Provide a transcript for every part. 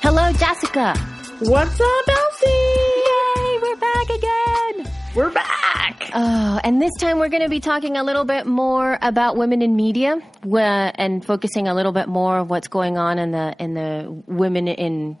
Hello, Jessica. What's up, Elsie? Yay, we're back again. We're back. Oh, and this time we're going to be talking a little bit more about women in media wh- and focusing a little bit more of what's going on in the in the women in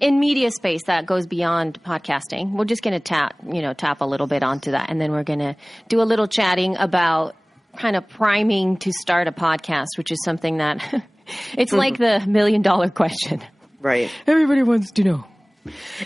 in media space that goes beyond podcasting. We're just going to tap, you know, tap a little bit onto that and then we're going to do a little chatting about kind of priming to start a podcast, which is something that it's like mm-hmm. the million dollar question. Right. Everybody wants to know.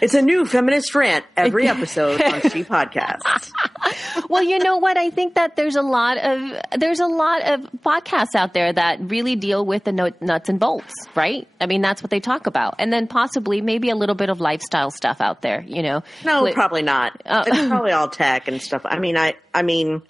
It's a new feminist rant every episode on She Podcasts. well, you know what? I think that there's a lot of there's a lot of podcasts out there that really deal with the nuts and bolts, right? I mean, that's what they talk about, and then possibly maybe a little bit of lifestyle stuff out there. You know? No, With- probably not. Oh. It's probably all tech and stuff. I mean, I, I mean,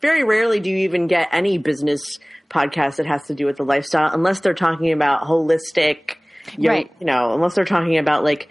very rarely do you even get any business podcast that has to do with the lifestyle, unless they're talking about holistic, you Right. You know, unless they're talking about like,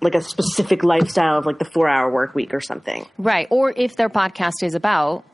like a specific lifestyle of like the four hour work week or something. right? Or if their podcast is about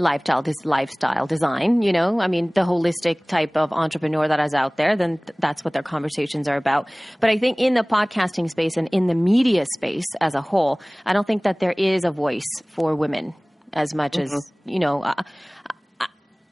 lifestyle this lifestyle design you know i mean the holistic type of entrepreneur that is out there then th- that's what their conversations are about but i think in the podcasting space and in the media space as a whole i don't think that there is a voice for women as much as you know uh,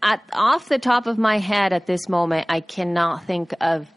at, off the top of my head at this moment i cannot think of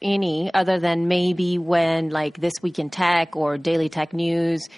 any other than maybe when like this week in tech or daily tech news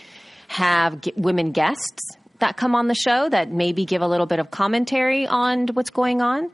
have g- women guests that come on the show that maybe give a little bit of commentary on what's going on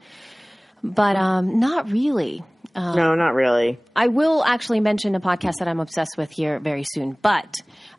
but um, not really no, not really. I will actually mention a podcast that I'm obsessed with here very soon. But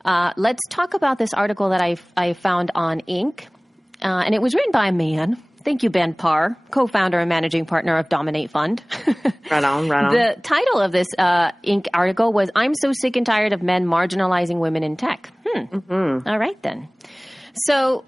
uh, let's talk about this article that I, I found on Inc. Uh, and it was written by a man. Thank you, Ben Parr, co founder and managing partner of Dominate Fund. Right on, right on. the title of this uh, Inc. article was I'm so sick and tired of men marginalizing women in tech. Hmm. All right, then. So,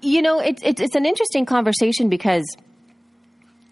you know, it's, it's, it's an interesting conversation because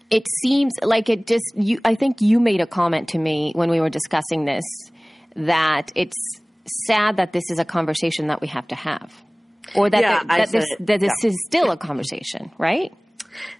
it seems like it just you i think you made a comment to me when we were discussing this that it's sad that this is a conversation that we have to have. Or that, Yeah, I that this it. that this Yeah. is still a conversation right?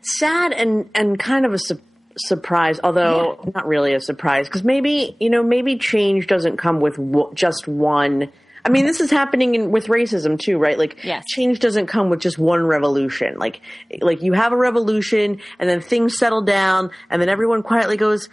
Sad and and kind of a su- surprise although not really a surprise because maybe you know maybe change doesn't come with w- just one. I mean this is happening in, with racism too right? Like Yes. change doesn't come with just one revolution. Like like you have a revolution and then things settle down and then everyone quietly goes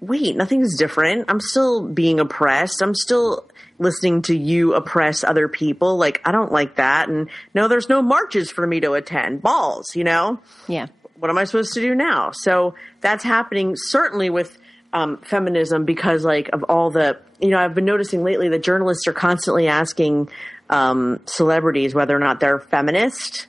wait nothing's different. I'm still being oppressed. I'm still listening to you oppress other people like i don't like that and no there's no marches for me to attend balls you know yeah what am I supposed to do now? So that's happening certainly with um, feminism because like of all the you know I've been noticing lately that journalists are constantly asking um, celebrities whether or not they're feminist.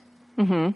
Mm-hmm.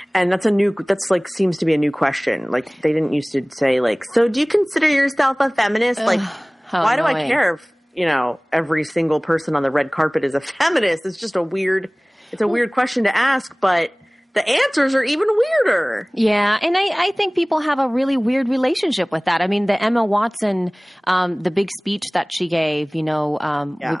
And that's a new. That's like seems to be a new question. Like they didn't used to say like, so do you consider yourself a feminist? like, how why do I care if you know every single person on the red carpet is a feminist? It's just a weird. It's a weird question to ask, but the answers are even weirder. Yeah, and I, I think people have a really weird relationship with that. I mean, the Emma Watson, um, the big speech that she gave, you know, um, Yeah. we'll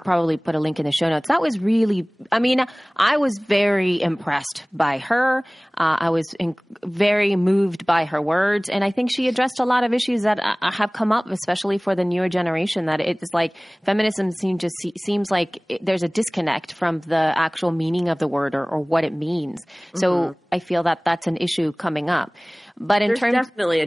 probably put a link in the show notes. That was really, I mean, I was very impressed by her. Uh, I was in, very moved by her words, and I think she addressed a lot of issues that uh, have come up, especially for the newer generation. That it's like feminism seems just seems like it, there's a disconnect from the actual meaning of the word or, or what it means. So I feel that that's an issue coming up. But in There's terms, definitely a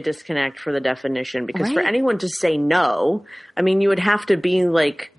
disconnect for the definition because for anyone to say no, I mean, you would have to be like,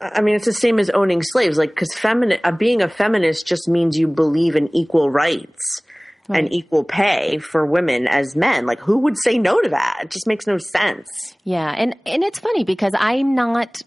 I mean, it's the same as owning slaves. Like, because femini- uh, being a feminist just means you believe in equal rights and equal pay for women as men. Like, who would say no to that? It just makes no sense. yeah, and and it's funny because I'm not.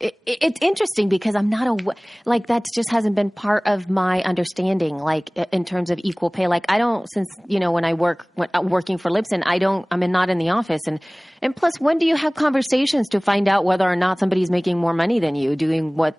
It, it's interesting because I'm not a like that just hasn't been part of my understanding. Like in terms of equal pay, like I don't since you know when I work when, uh, working for Libsyn I don't I'm not in the office, and and plus, when do you have conversations to find out whether or not somebody's making more money than you doing what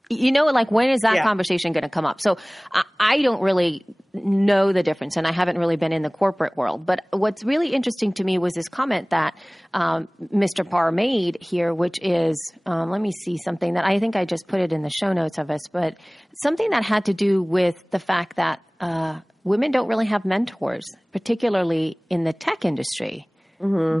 you know, like when is that yeah. conversation going to come up? So I, I, don't really know the difference, and I haven't really been in the corporate world. But what's really interesting to me was this comment that um, Mr. Parr made here, which is um, let me see something that I think I just put it in the show notes of us, but something that had to do with the fact that uh, women don't really have mentors, particularly in the tech industry, mm-hmm.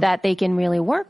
that they can really work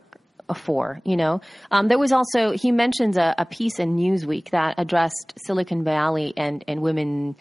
for. You know, um, there was also he mentions a, a, piece in Newsweek that addressed Silicon Valley and and women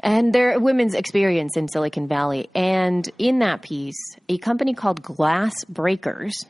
and their women's experience in Silicon Valley. And in that piece, a company called Glass Breakers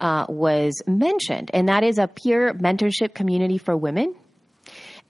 uh, was mentioned, and that is a peer mentorship community for women.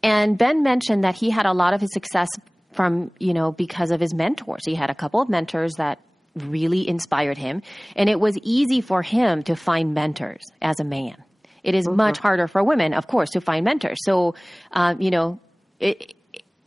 And Ben mentioned that he had a lot of his success from you know because of his mentors. He had a couple of mentors that really inspired him. And it was easy for him to find mentors as a man. It is mm-hmm. much harder for women, of course, to find mentors. So, um, you know, it,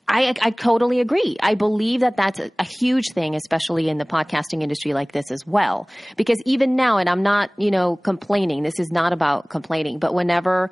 I, I totally agree. I believe that that's a, a, huge thing, especially in the podcasting industry like this as well. Because even now, and I'm not, you know, complaining, this is not about complaining, but whenever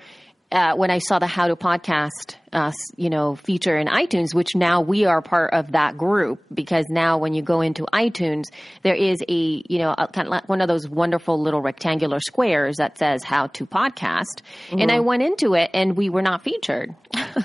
uh, when I saw the How to Podcast, uh, you know, feature in iTunes, which now we are part of that group because now when you go into iTunes, there is a, you know, a, kind of like one of those wonderful little rectangular squares that says How to Podcast, mm-hmm. and I went into it and we were not featured. and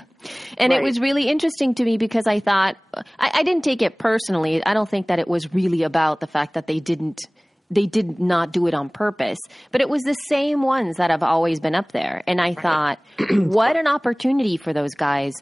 right. it was really interesting to me because I thought I, I didn't take it personally. I don't think that it was really about the fact that they didn't they did not do it on purpose, but it was the same ones that have always been up there. And I thought, what an opportunity for those guys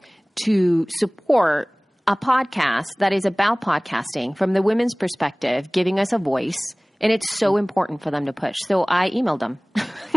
to support a podcast that is about podcasting from the women's perspective, giving us a voice. And it's so important for them to push. So I emailed them.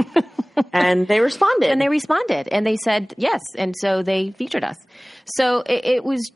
and they responded. And they responded. And they said yes. And so they featured us. So it, it was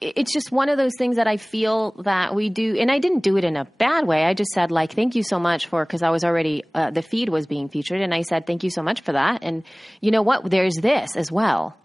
it's just one of those things that I feel that we do, and I didn't do it in a bad way. I just said like, "Thank you so much for," because I was already uh, the feed was being featured, and I said, "Thank you so much for that." And you know what? There's this as well.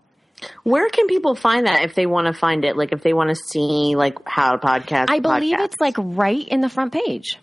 Where can people find that if they want to find it? Like if they want to see like how to podcast. I believe it's like right in the front page.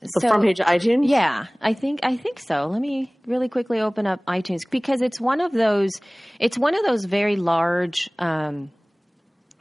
The so, front page of iTunes. Yeah, I think I think so. Let me really quickly open up iTunes because it's one of those. It's one of those very large. Um,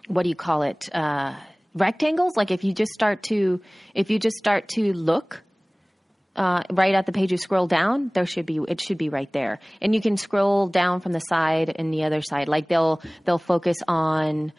what do you call it? Uh, rectangles. Like if you just start to if you just start to look uh, right at the page you scroll down, there should be it should be right there, and you can scroll down from the side and the other side. Like they'll they'll focus on.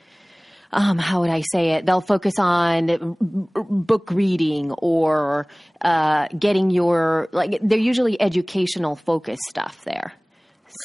Um, how would I say it? They'll focus on book reading or uh, getting your like. They're usually educational focused stuff there.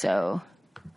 So,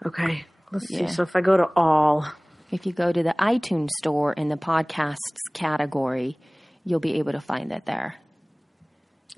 okay, let's yeah. see. So if I go to all, if you go to the iTunes store in the podcasts category, you'll be able to find it there.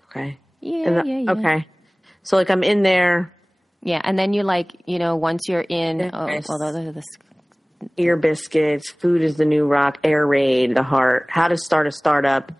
Okay. Yeah, yeah, yeah. Okay. So like I'm in there. Yeah, and then you like, you know, once you're in, oh, are the ear biscuits, food is the new rock, air raid, the heart, how to start a startup,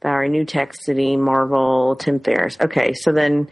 Barry, New Tech City, Marvel, Tim Ferriss. Okay, so then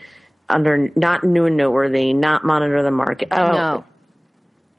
under not new and noteworthy, not monitor the market. Oh, no.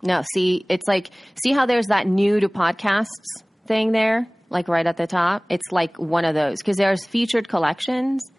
No, see, it's like, see how there's that new to podcasts thing there, like right at the top? It's like one of those because there's featured collections.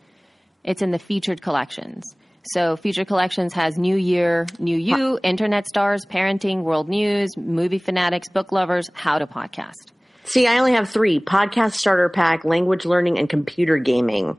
It's in the featured collections. So featured collections has New Year, New You, Internet Stars, Parenting, World News, Movie Fanatics, Book Lovers, How to Podcast. See, I only have three: podcast starter pack, language learning, and computer gaming.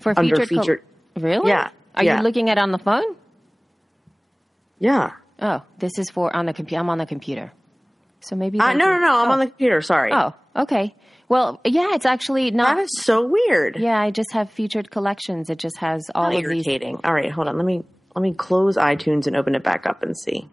For featured, featured. Co- really? Yeah. Are yeah. you looking at it on the phone? Yeah. Oh, this is for on the computer. I'm on the computer. So maybe. Uh, no, no, no. I'm oh. on the computer. Sorry. Oh, okay. Well, yeah, it's actually not. That is so weird. Yeah, I just have featured collections. It just has all of irritating. these. All right, hold on. Let me let me close iTunes and open it back up and see.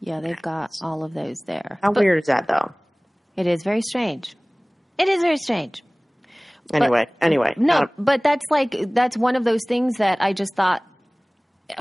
Yeah, they've got all of those there. How but weird is that, though? It is very strange. It is very strange. Anyway, but, anyway. No, a- but that's like that's one of those things that I just thought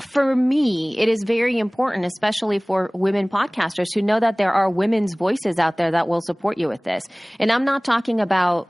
for me, it is very important, especially for women podcasters, who know that there are women's voices out there that will support you with this. And I'm not talking about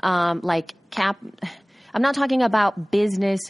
um, like cap. I'm not talking about business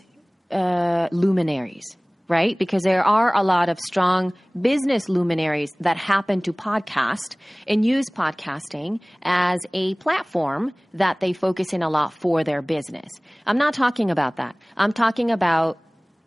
uh, luminaries. right? Because there are a lot of strong business luminaries that happen to podcast and use podcasting as a platform that they focus in a lot for their business. I'm not talking about that. I'm talking about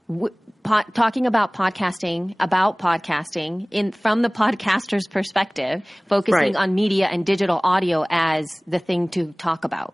w- po- talking about podcasting about podcasting in from the podcaster's perspective, focusing Right. on media and digital audio as the thing to talk about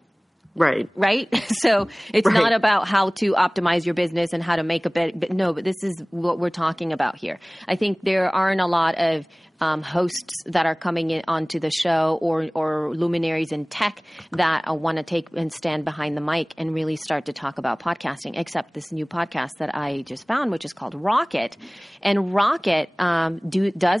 Right. right? So it's Right. not about how to optimize your business and how to make a better. But no, but this is what we're talking about here. I think there aren't a lot of um, hosts that are coming in onto the show or or luminaries in tech that uh, want to take and stand behind the mic and really start to talk about podcasting. Except this new podcast that I just found, which is called Rocket, and Rocket um, do does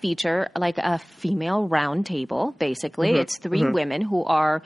feature like a female roundtable. Basically, it's 3 women who are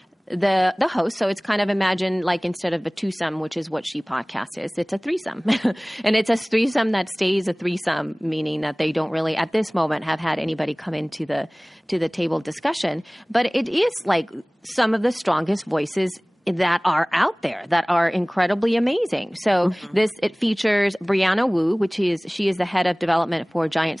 the the host. So it's kind of imagine like instead of a twosome, which is what she podcast is, it's a threesome, and it's a threesome that stays a threesome, meaning that they don't really at this moment have had anybody come into the to the table discussion. But it is like some of the strongest voices that are out there that are incredibly amazing. So mm-hmm. this it features Brianna Wu, which is she is the head of development for Giant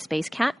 Spacekat.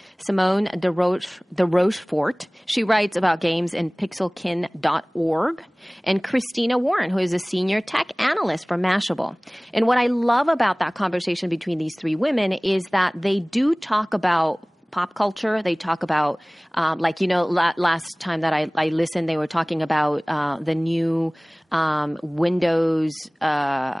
Simone de, Roche, de Rochefort. She writes about games in pixelkin.org. And Christina Warren, who is a senior tech analyst for Mashable. And what I love about that conversation between these three women is that they do talk about pop culture. They talk about, um, like, you know, la- last time that I, I listened, they were talking about uh, the new um, Windows uh,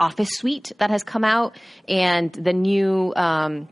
Office suite that has come out and the new. Um,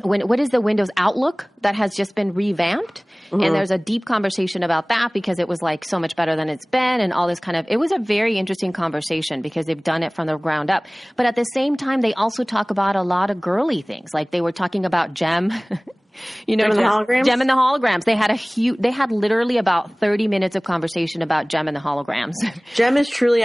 when what is the Windows Outlook that has just been revamped? And mm-hmm. there's a deep conversation about that because it was like so much better than it's been and all this kind of it was a very interesting conversation because they've done it from the ground up. But at the same time they also talk about a lot of girly things. Like they were talking about Jem You know, Jem and the holograms? Jem and the holograms. They had a huge. They had literally about thirty minutes of conversation about Jem and the holograms. Jem is truly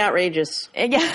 outrageous. Uh, yeah.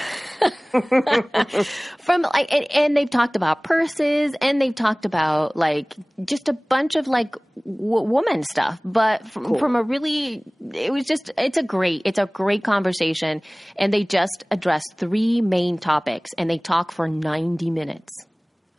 From like, and, and they've talked about purses, and they've talked about like just a bunch of like w- woman stuff. But from, from a really, it was just, it's a great, it's a great conversation, and they just address three main topics, and they talk for ninety minutes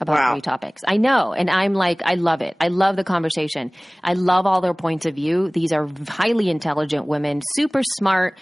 about Wow. three topics. I know. And I'm like, I love it. I love the conversation. I love all their points of view. These are highly intelligent women, super smart.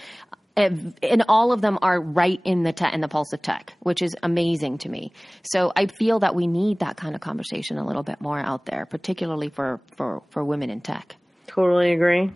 And all of them are right in the te- in the pulse of tech, which is amazing to me. So I feel that we need that kind of conversation a little bit more out there, particularly for for, for women in tech. Totally agree.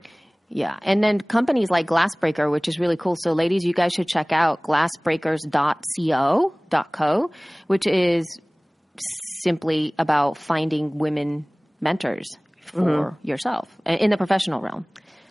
Yeah. And then companies like Glassbreaker, which is really cool. So ladies, you guys should check out glassbreakers.co.co, which is simply about finding women mentors for yourself uh, in the professional realm.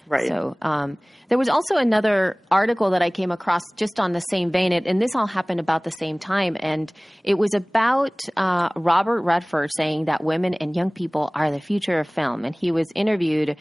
Right. So um, there was also another article that I came across just on the same vein, it, and this all happened about the same time. And it was about uh, Robert Redford saying that women and young people are the future of film. And he was interviewed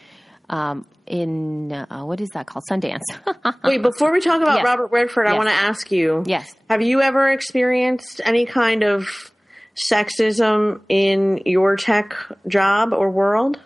um, in uh, what is that called? Sundance. Wait, before we talk about Yes. Robert Redford, I want to ask you. Yes. Have you ever experienced any kind of sexism in your tech job or world?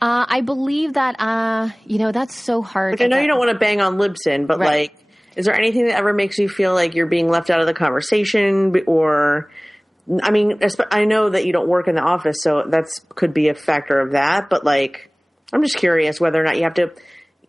uh, I believe that uh, you know that's so hard. Like, I know that- you don't want to bang on Libsyn, but Right. like, is there anything that ever makes you feel like you're being left out of the conversation, or? I mean, I know that you don't work in the office, so that's could be a factor of that. But like, I'm just curious whether or not you have to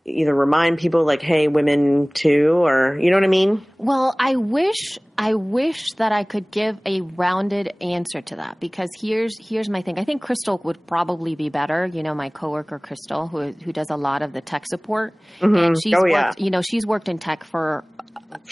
either remind people, like, "Hey, women too," or you know what I mean? Well, I wish I wish that I could give a rounded answer to that because here's here's my thing. I think Crystal would probably be better. You know, my coworker Crystal, who who does a lot of the tech support, and she's Oh, worked. yeah. You know, she's worked in tech for.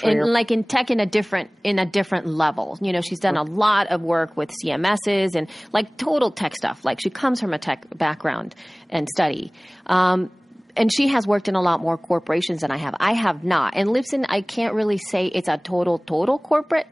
In, like in tech in a different in a different level you know she's done a lot of work with cms's and like total tech stuff like she comes from a tech background and study um, and she has worked in a lot more corporations than I have. I have not. And Libsyn, I can't really say it's a total, total corporate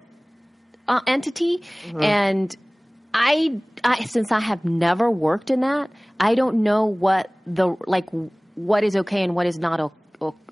uh, entity. And I, I, since I have never worked in that, I don't know what the like what is okay and what is not o- o-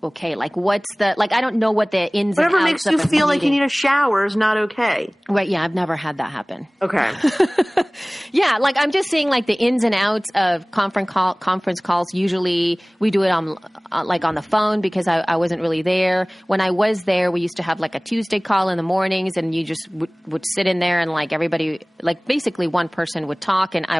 okay? Like, what's the like? I don't know what the ins Whatever and makes you feel like you need a shower is not okay. Right? Yeah, I've never had that happen. Okay. Yeah, like I'm just saying, like the ins and outs of conference call conference calls. Usually, we do it on uh, like on the phone because I, I wasn't really there. When I was there, we used to have like a Tuesday call in the mornings, and you just would, would sit in there and like everybody, like basically one person would talk, and I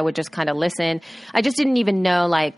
would just kind of listen. I just didn't even know like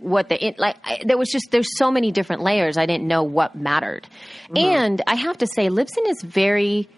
what the in, like I, there was just there's so many different layers i didn't know what mattered. And i have to say Libsyn is very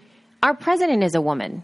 our president is a woman.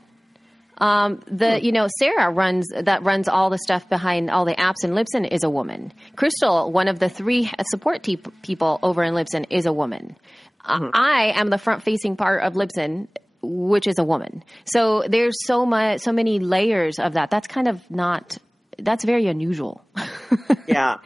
Um, the you know sarah runs that runs all the stuff behind all the apps in Libsyn is a woman. Crystal one of the three support te- people over in Libsyn, is a woman. Uh, i am the front facing part of Libsyn, which is a woman. So there's so much so many layers of that. That's kind of not that's very unusual yeah.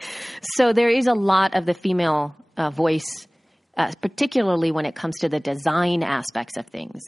so there is a lot of the female uh, voice, uh, particularly when it comes to the design aspects of things.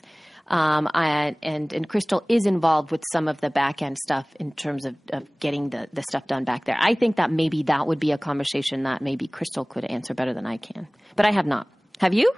Um, I, and and Crystal is involved with some of the back end stuff in terms of, of getting the, the stuff done back there. I think that maybe that would be a conversation that maybe Crystal could answer better than I can. But I have not. Have you?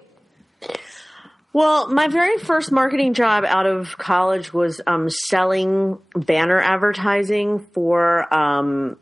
Well, my very first marketing job out of college was um, selling banner advertising for um,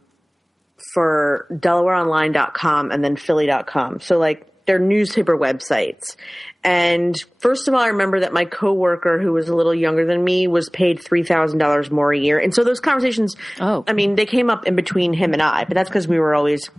for DelawareOnline.com and then Philly.com. So like they're newspaper websites. And first of all, I remember that my coworker who was a little younger than me was paid three thousand dollars more a year. And so those conversations, Oh. I mean, they came up in between him and I, but that's because we were always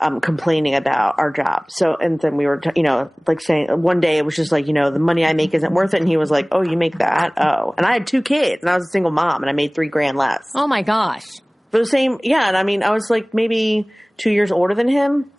um, complaining about our job. So, and then we were, t- you know, like saying one day it was just like, you know, the money I make isn't worth it. And he was like, oh, you make that? Oh. And I had two kids and I was a single mom and I made three grand less. Oh my gosh. For the same, yeah. And I mean, I was like maybe two years older than him.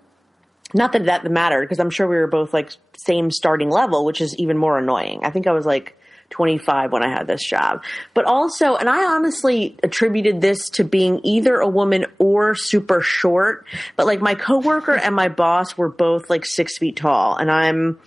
Not that that mattered because I'm sure we were both like same starting level, which is even more annoying. I think I was like 25 when I had this job. But also, and I honestly attributed this to being either a woman or super short. But like my coworker and my boss were both like six feet tall, and I'm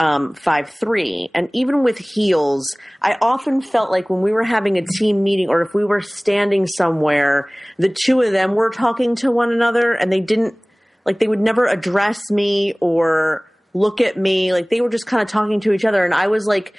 um, five three, and even with heels, I often felt like when we were having a team meeting or if we were standing somewhere, the two of them were talking to one another, and they didn't like they would never address me or look at me, like they were just kind of talking to each other, and I was like,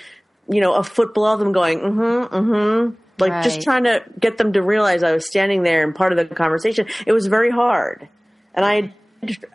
you know, a foot below them, going, mm-hmm, mm-hmm. Like just trying to get them to realize I was standing there and part of the conversation. It was very hard, and I,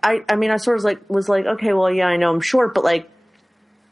I, I mean, I sort of like was like, okay, well, yeah, I know I'm short, but like,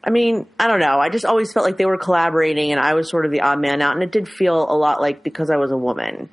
I mean, I don't know. I just always felt like they were collaborating, and I was sort of the odd man out, and it did feel a lot like because I was a woman,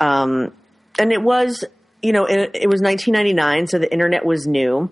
um, and it was, you know, it, it was 1999, so the internet was new,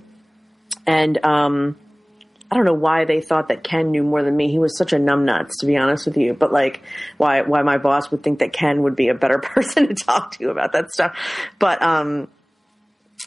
and um, I don't know why they thought that Ken knew more than me. He was such a numbnuts, to be honest with you. But like, why why my boss would think that Ken would be a better person to talk to about that stuff. But um,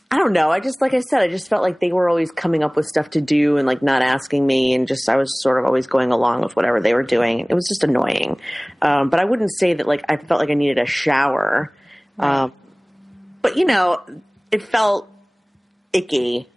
I don't know. I just like I said, I just felt like they were always coming up with stuff to do and like not asking me, and just I was sort of always going along with whatever they were doing. It was just annoying. Um, but I wouldn't say that like I felt like I needed a shower. Um, but you know, it felt icky.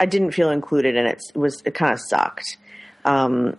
I didn't feel included and it. Was it kind of sucked. Um,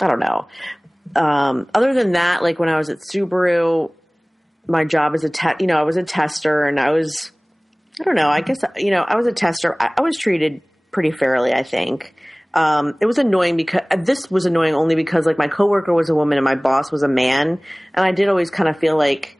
I don't know. Um, other than that, like when I was at Subaru, my job as a te- you know, I was a tester and I was I don't know, I guess you know, I was a tester. I, I was treated pretty fairly, I think. Um, it was annoying because uh, this was annoying only because like my coworker was a woman and my boss was a man, and I did always kind of feel like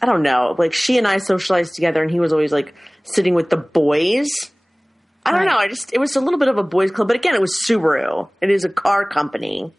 I don't know, like she and I socialized together, and he was always like sitting with the boys. I don't Right. know. I just it was a little bit of a boys' club, but again, it was Subaru. It is a car company.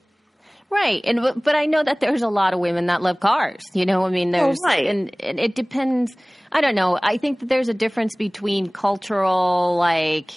Right, and but- I know that there's a lot of women that love cars. You know, I mean, there's right. and, and it depends. I don't know. I think that there's a difference between cultural, like,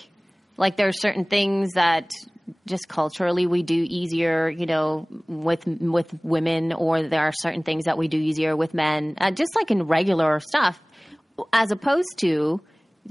like there are certain things that just culturally we do easier, you know, with with women, or there are certain things that we do easier with men, uh, just like in regular stuff, as opposed to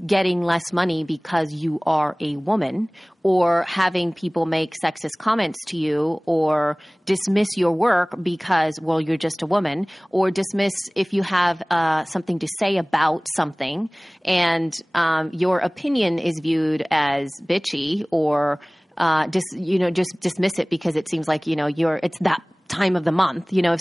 getting less money because you are a woman or having people make sexist comments to you or dismiss your work because well you're just a woman or dismiss if you have uh, something to say about something and um, your opinion is viewed as bitchy or uh, dis, you know just dismiss it because it seems like you know you're it's that time of the month. You know if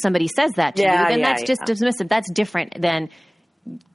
somebody says that to Yeah, you then yeah, that's just dismissive. That's different than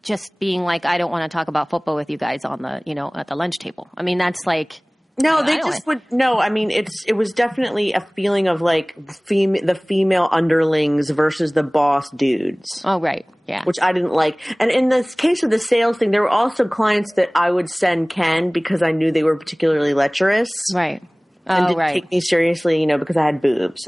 just being like, I don't want to talk about football with you guys on the, you know, at the lunch table. I mean, that's like, No, they just would. No, I mean it's it was definitely a feeling of like fem- the female underlings versus the boss dudes, oh, right. Yeah. which I didn't like. And in this case of the sales thing, there were also clients that I would send Ken because I knew they were particularly lecherous. right. and Oh, didn't right. take me seriously, you know, because I had boobs.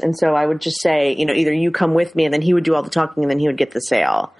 And so I would just say, you know, either you come with me and then he would do all the talking and then he would get the sale.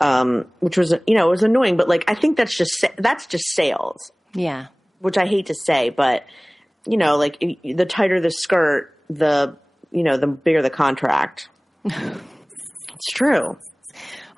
Um, which was, you know, it was annoying, but like, I think that's just, that's just sales, yeah. which I hate to say, but you know, like the tighter the skirt, the, you know, the bigger the contract. it's true.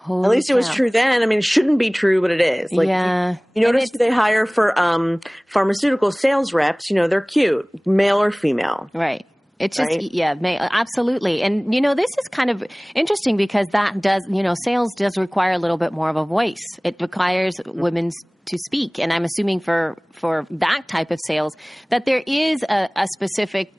At least it was true then. I mean, it shouldn't be true, but it is. Like, Yeah. you, you notice they hire for um, pharmaceutical sales reps. You know, they're cute, male or female. Right. It's just Right? yeah, may, absolutely. And you know, this is kind of interesting because that does, you know, sales does require a little bit more of a voice. It requires women to speak, and I'm assuming for for that type of sales that there is a, a specific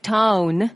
tone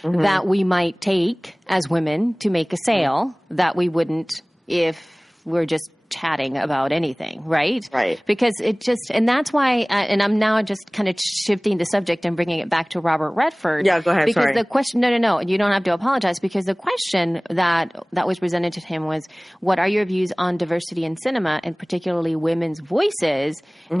mm-hmm. that we might take as women to make a sale that we wouldn't if we're just chatting about anything, right? Right. Because it just, and that's why, uh, and I'm now just kind of shifting the subject and bringing it back to Robert Redford. Yeah, go ahead, Because sorry. the question, no, no, no, you don't have to apologize because the question that that was presented to him was, "What are your views on diversity in cinema, and particularly women's voices Mm-hmm.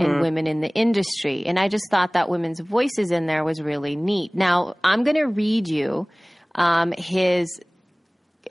and women in the industry?" And I just thought that women's voices in there was really neat. Now I'm going to read you um, his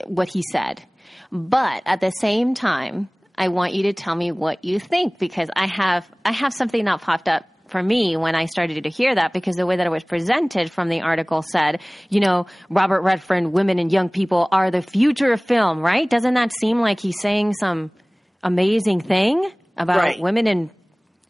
what he said. But at the same time, I want you to tell me what you think because I have I have something that popped up for me when I started to hear that because the way that it was presented from the article said, you know, Robert Redford, women and young people are the future of film, right? Doesn't that seem like he's saying some amazing thing about Right. women and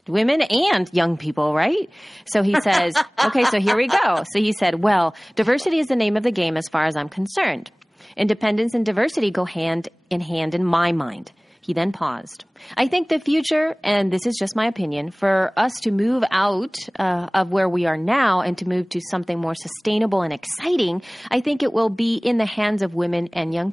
women and young people, right? So he says, okay, so here we go. So he said, well, diversity is the name of the game as far as I'm concerned. Independence and diversity go hand in hand in my mind. He then paused. I think the future, and this is just my opinion, for us to move out uh, of where we are now and to move to something more sustainable and exciting, I think it will be in the hands of women and young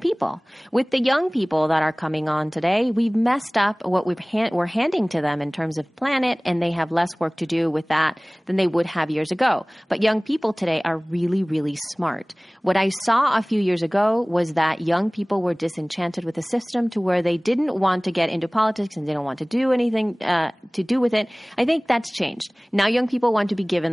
people. With the young people that are coming on today, we've messed up what we've we're handing to them in terms of planet, and they have less work to do with that than they would have years ago. But young people today are really, really smart. What I saw a few years ago was that young people were disenchanted with the system to where they didn't want to get into politics and they don't want to do anything uh, to do with it. I think that's changed. Now young people want to be given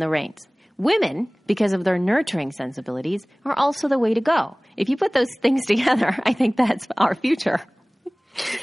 the reins. Women, because of their nurturing sensibilities, are also the way to go. If you put those things together, I think that's our future.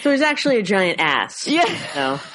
So he's actually a giant ass. Yeah. No.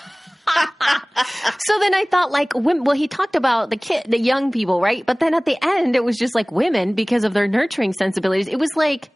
So then I thought, like, women, well, he talked about the kid, the young people, right? But then at the end, it was just like women because of their nurturing sensibilities. It was like,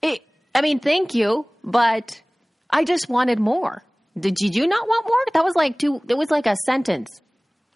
it, I mean, thank you, but I just wanted more. Did, did you not want more? That was like two, it was like a sentence.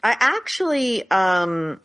I actually, um,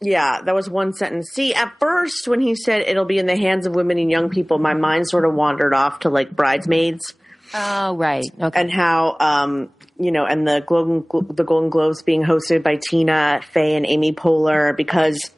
yeah, that was one sentence. See, at first when he said it'll be in the hands of women and young people, my mind sort of wandered off to like bridesmaids Oh, right. Okay. and how, um, you know, and the Golden the Golden Globes being hosted by Tina Fey and Amy Poehler because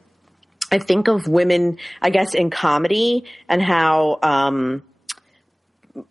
I think of women, I guess, in comedy and how um,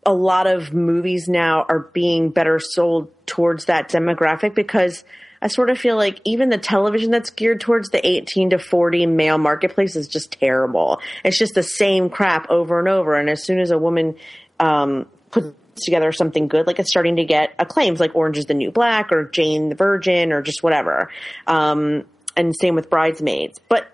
a lot of movies now are being better sold towards that demographic because I sort of feel like even the television that's geared towards the 18 to 40 male marketplace is just terrible. It's just the same crap over and over. And as soon as a woman um, puts together something good, like it's starting to get acclaims like Orange is the New Black or Jane the Virgin or just whatever. Um, and same with Bridesmaids. But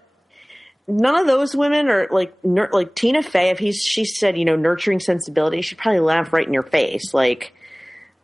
none of those women are like nur- like Tina Fey. If he's she said you know nurturing sensibility, she'd probably laugh right in your face. Like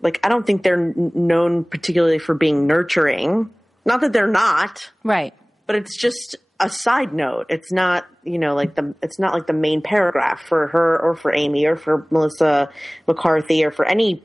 like I don't think they're n- known particularly for being nurturing. Not that they're not, right. but it's just a side note. It's not you know like the it's not like the main paragraph for her or for Amy or for Melissa McCarthy or for any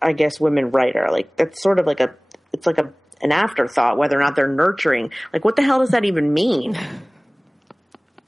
I guess women writer. Like that's sort of like a it's like a an afterthought whether or not they're nurturing. Like what the hell does that even mean?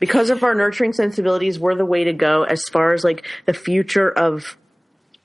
because of our nurturing sensibilities, we're the way to go as far as like the future of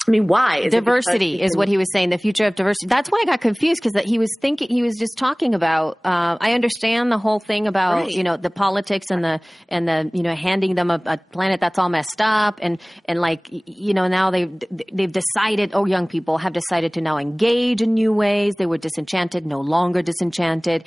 I mean, why? Is diversity is what he was saying. The future of diversity. That's why I got confused because that he was thinking he was just talking about. Uh, I understand the whole thing about Right. you know the politics and the and the you know handing them a, a planet that's all messed up and and like you know now they they've decided. Oh, young people have decided to now engage in new ways. They were disenchanted, no longer disenchanted.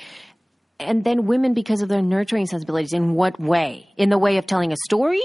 And then women, because of their nurturing sensibilities, in what way? In the way of telling a story?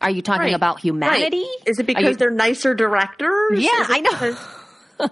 Are you talking Right. about humanity? Right. Is it because you- they're nicer directors? Yeah, I know. because-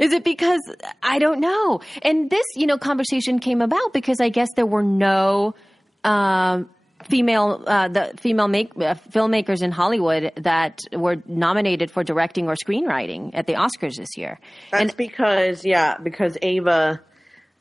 Is it because I don't know? And this, you know, conversation came about because I guess there were no um, female uh, the female make, uh, filmmakers in Hollywood that were nominated for directing or screenwriting at the Oscars this year. That's and because yeah, because Ava,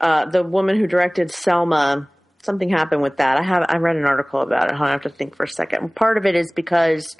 uh, the woman who directed Selma, something happened with that. I have I read an article about it. I have to think for a second. Part of it is because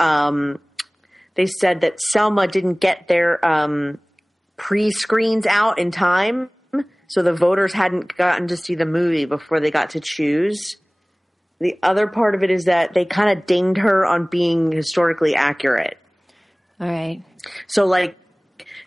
um, they said that Selma didn't get their um, pre-screens out in time, so the voters hadn't gotten to see the movie before they got to choose. The other part of it is that they kind of dinged her on being historically accurate. all right, So like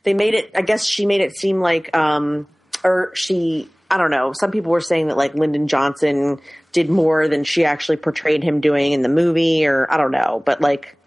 they made it I guess she made it seem like um or she I don't know. Some people were saying that like Lyndon Johnson did more than she actually portrayed him doing in the movie or I don't know, but like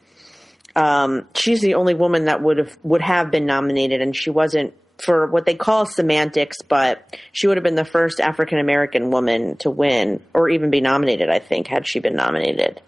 um she's the only woman that would have would have been nominated and she wasn't for what they call semantics, but she would have been the first African American woman to win or even be nominated, I think, had she been nominated.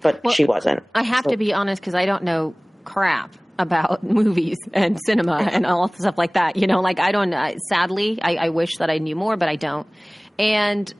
But she wasn't. I have to be honest because I don't know crap about movies and cinema and all stuff like that. You know, like I don't. I, sadly, I, I wish that I knew more, but I don't. And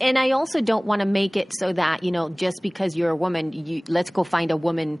and I also don't want to make it so that you know just because you're a woman, you let's go find a woman's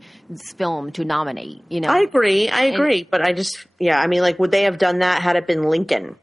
film to nominate. You know, I agree. I agree. but I just, yeah, I mean, like, would they have done that had it been Lincoln?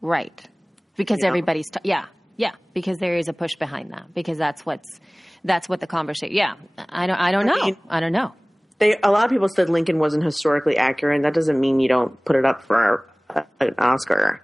right? Because know? everybody's t- yeah. Yeah, because there is a push behind that. Because that's what's that's what the conversation. Yeah, I don't. I don't know. mean- I don't know. They a lot of people said Lincoln wasn't historically accurate. and That doesn't mean you don't put it up for a, an Oscar.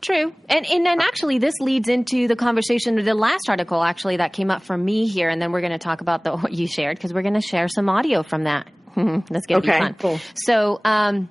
True. And and then actually this leads into the conversation the last article actually that came up from me here and then we're going to talk about the what you shared because we're going to share some audio from that. That's going to Okay, be fun. cool. So, um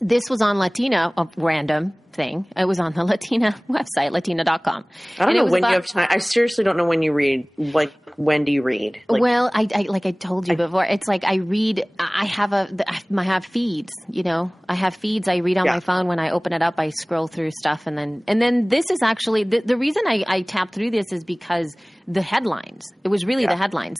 this was on Latina, a random thing. It was on the Latina website, latina.com. I don't And know when about- you have time. I seriously don't know when you read. Like, when do you read? Like, well, I, I like I told you before. It's like I read. I have a. I have feeds. You know, I have feeds. I read on Yeah. my phone. When I open it up, I scroll through stuff, and then and then this is actually the, the reason I, I tapped through this is because the headlines. It was really the headlines.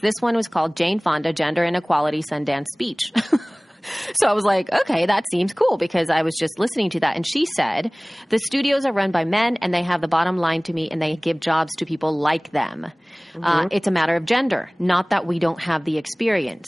This one was called Jane Fonda Gender Inequality Sundance Speech. So I was like, okay, that seems cool because I was just listening to that. And she said, the studios are run by men and they have the bottom line to me and they give jobs to people like them. Uh, it's a matter of gender, not that we don't have the experience.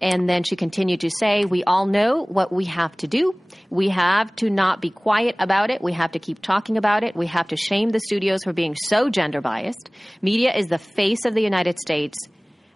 And then she continued to say, we all know what we have to do. We have to not be quiet about it. We have to keep talking about it. We have to shame the studios for being so gender biased. Media is the face of the United States.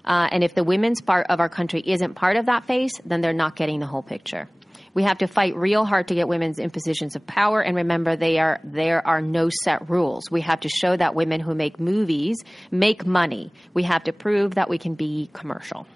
Uh, and if the women's part of our country isn't part of that face, then they're not getting the whole picture. We have to fight real hard to get women in positions of power, and remember, they are there are no set rules. We have to show that women who make movies make money. We have to prove that we can be commercial.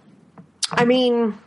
I mean,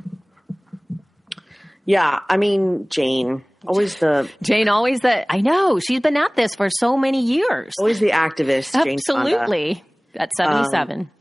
yeah. I mean, Jane, always the Jane always that I know she's been at this for so many years. always the activist. Absolutely, at um, seventy-seven.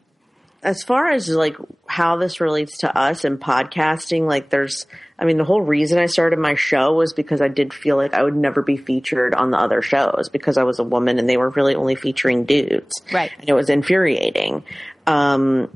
as far as like how this relates to us and podcasting, like there's, I mean, the whole reason I started my show was because I did feel like I would never be featured on the other shows because I was a woman and they were really only featuring dudes. Right. And it was infuriating. Um,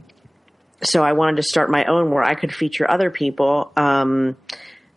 so I wanted to start my own where I could feature other people. Um,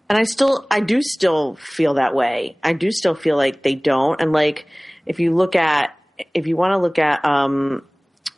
and I still, I do still feel that way. I do still feel like they don't. And like, if you look at, if you want to look at, um,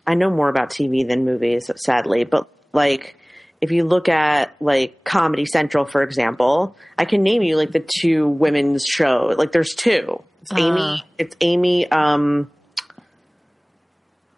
I know more about TV than movies, sadly, but like, if you look at like Comedy Central, for example, I can name you like the two women's shows. Like, there's two. It's Amy. It's Amy. Um,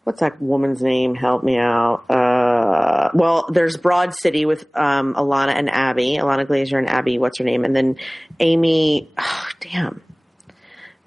what's that woman's name? Help me out. Uh, well, there's Broad City with um, Ilana and Abby, Ilana Glazer and Abby. What's her name? And then Amy. Oh, damn.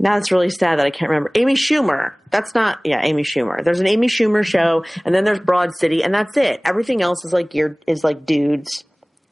Now it's really sad that I can't remember. Amy Schumer. That's not. Yeah, Amy Schumer. There's an Amy Schumer show, and then there's Broad City, and that's it. Everything else is like geared is like dudes.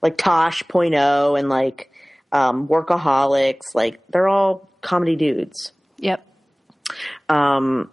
like Tosh Point oh and like um, Workaholics. Like they're all comedy dudes. Yep. Um,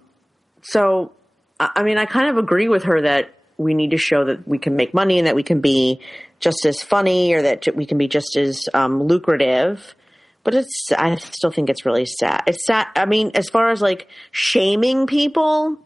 so I I mean, I kind of agree with her that we need to show that we can make money and that we can be just as funny or that we can be just as um, lucrative. But it's, I still think it's really sad. It's sad. I mean, as far as like shaming people,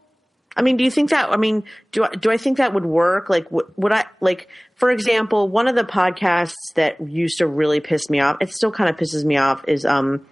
I mean, do you think that? I mean, do I, do I think that would work? Like, would, would I like, for example, one of the podcasts that used to really piss me off. It still kind of pisses me off. Is um,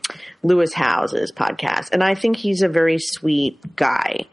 Lewis Howes's podcast, and I think he's a very sweet guy.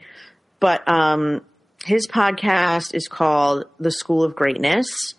But um, his podcast is called The School of Greatness,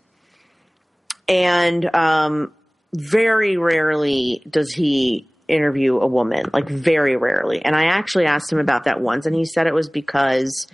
and um, very rarely does he interview a woman, like very rarely. And I actually asked him about that once, and he said it was because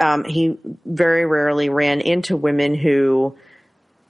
um, he very rarely ran into women who,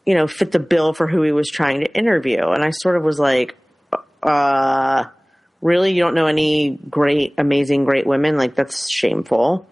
you know, fit the bill for who he was trying to interview. And I sort of was like, uh, really? You don't know any great, amazing, great women? Like, that's shameful.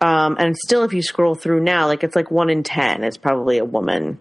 Um, and still, if you scroll through now, like, it's like one in 10 is probably a woman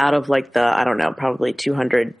out of like the, I don't know, probably 200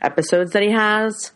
episodes that he has.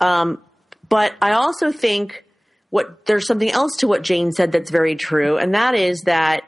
Um, but I also think what there's something else to what Jane said that's very true, and that is that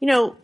you know,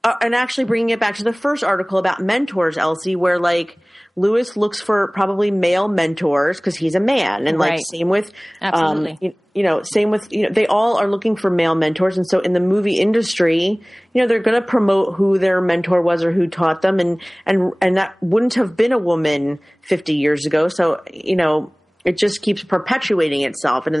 uh, and actually bringing it back to the first article about mentors, Elsie, where like Lewis looks for probably male mentors because he's a man, and like same with Absolutely. um, you, you know, same with you know, they all are looking for male mentors, and so in the movie industry, you know, they're going to promote who their mentor was or who taught them, and and and that wouldn't have been a woman fifty years ago. So you know, it just keeps perpetuating itself, and in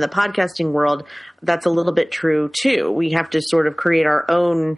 the podcasting world, that's a little bit true too. We have to sort of create our own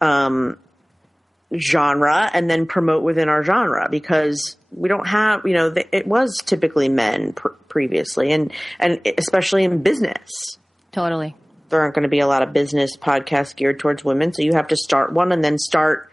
um, genre and then promote within our genre because we don't have you know it was typically men pr- previously and and especially in business Totally. there aren't going to be a lot of business podcasts geared towards women so you have to start one and then start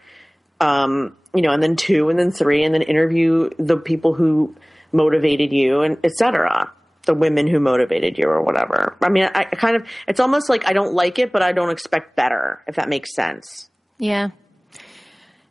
um you know and then two and then three and then interview the people who motivated you and etc the women who motivated you or whatever i mean I, I kind of it's almost like i don't like it but i don't expect better if that makes sense Yeah.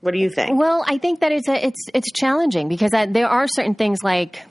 What do you think Well, I think that it's a, it's it's challenging because I, there are certain things like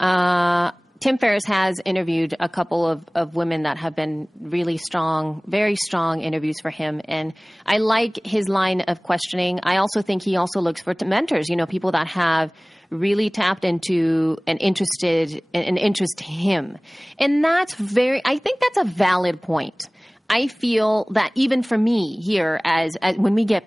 uh, Tim Ferriss has interviewed a couple of, of women that have been really strong, very strong interviews for him, and I like his line of questioning. I also think he also looks for mentors, you know, people that have really tapped into and interested an interest him, and that's very. I think that's a valid point. I feel that even for me here, as, as when we get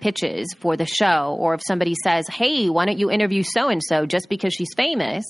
pitches for the show, or if somebody says, "Hey, why don't you interview so and so just because she's famous?"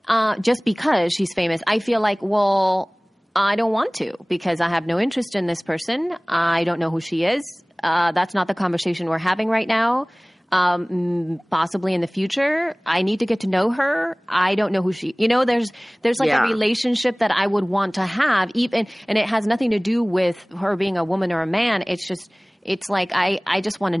Uh, just because she's famous, I feel like, well, I don't want to because I have no interest in this person. I don't know who she is. Uh, that's not the conversation we're having right now. Um, possibly in the future, I need to get to know her. I don't know who she. You know, there's there's like Yeah. a relationship that I would want to have, even, and it has nothing to do with her being a woman or a man. It's just. It's like I, I just want to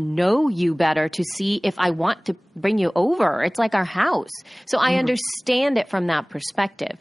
know you better to see if I want to bring you over. It's like our house. So I understand it from that perspective.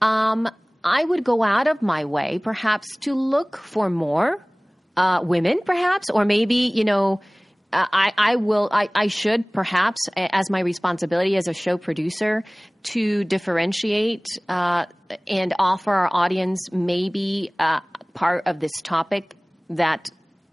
Um, I would go out of my way perhaps to look for more uh, women, perhaps, or maybe, you know, I, I will, I, I should perhaps, as my responsibility as a show producer, to differentiate uh, and offer our audience maybe uh, part of this topic that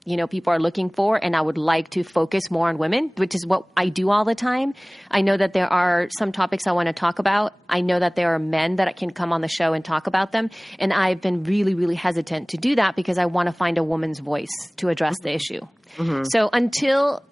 you know people are looking for and i would like to focus more on women which is what i do all the time. I know that there are some topics i want to talk about. I know that there are men that can come on the show and talk about them and i've been really really hesitant to do that because i want to find a woman's voice to address the issue. Mm-hmm. So until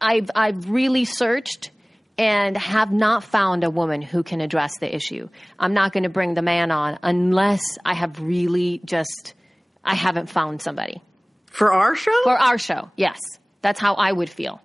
i've i've really searched and have not found a woman who can address the issue i'm not going to bring the man on unless i have really just i haven't found somebody for our show for our show, yes. That's how I would feel.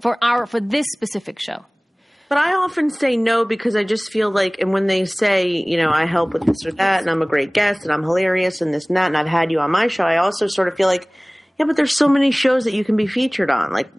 For our for this specific show. But I often say no because I just feel like, and when they say, you know, I help with this or that, and I'm a great guest, and I'm hilarious, and this and that, and I've had you on my show, I also sort of feel like, yeah, but there's so many shows that you can be featured on. Like,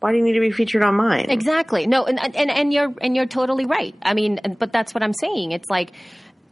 why do you need to be featured on mine? Exactly. No, and and and you're and you're totally right. I mean, but that's what I'm saying. It's like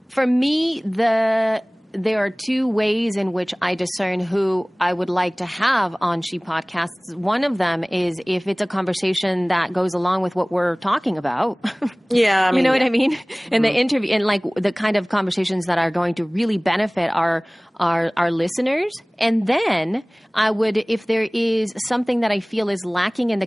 for me the there are two ways in which I discern who I would like to have on She Podcasts. One of them is if it's a conversation that goes along with what we're talking about. Yeah, I mean, you know what. I mean? In the mm-hmm. interview, and like the kind of conversations that are going to really benefit our our our listeners. And then I would, if there is something that I feel is lacking in the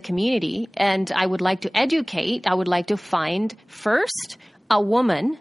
community, and I would like to educate, I would like to find first a woman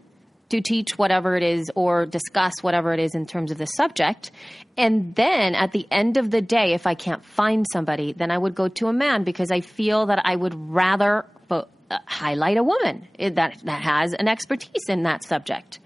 to teach whatever it is or discuss whatever it is in terms of the subject. And then at the end of the day, if I can't find somebody, then I would go to a man because I feel that I would rather uh, highlight a woman that that has an expertise in that subject.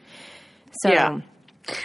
So Yeah.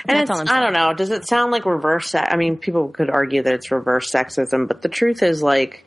And That's it's, I'm don't know. Does it sound like reverse? Se- I mean, people could argue that it's reverse sexism, but the truth is, like,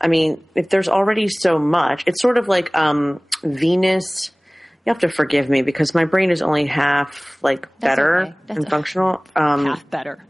I mean, if there's already so much, it's sort of like um, Venus. You have to forgive me because my brain is only half like That's better okay. And okay. functional. Um, half better.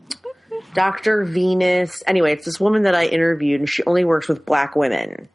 Dr. Venus. Anyway, it's this woman that I interviewed, and she only works with black women.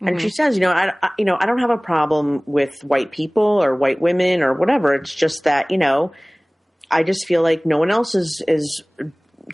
And Mm-hmm. she says, you know, I, I- you know, I don't have a problem with white people or white women or whatever. It's just that, you know, I just feel like no one else is is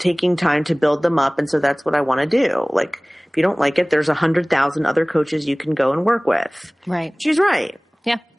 taking time to build them up, and so that's what I want to do. Like, if you don't like it, there's a hundred thousand other coaches you can go and work with. Right. She's right.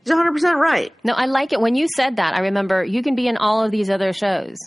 Hundred percent right. No, I like it. When you said that, I remember you can be in all of these other shows.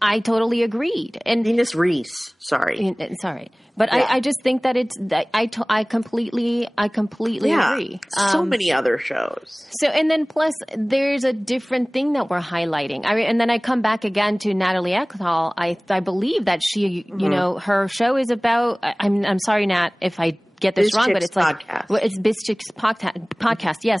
I totally agreed. And Venus Reese. Sorry. Sorry, but Yeah. I, I just think that it's that I to, I completely I completely Yeah. agree. So Um, many other shows. So and then plus there's a different thing that we're highlighting. I and then I come back again to Natalie Eckdahl. I I believe that she Mm-hmm. you know her show is about. I'm I'm sorry Nat if I get this Biz wrong, but Chix it's like podcast. well, it's Biz Chix podca- podcast. Yes,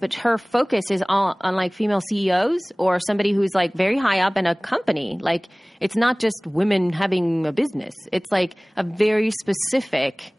but her focus is on on like female CEOs or somebody who's like very high up in a company. Like it's not just women having a business. It's like a very specific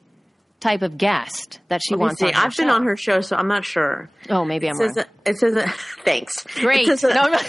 type of guest that she wants. see. I've been on her show, so I'm not sure. Oh, maybe I'm It says wrong. it says a, thanks. Great. Says No, not-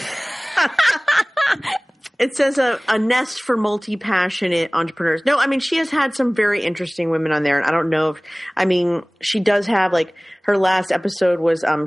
it says a, a nest for multi passionate entrepreneurs. No, I mean she has had some very interesting women on there, and I don't know if I mean she does have like her last episode was um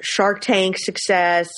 Shark Tank success,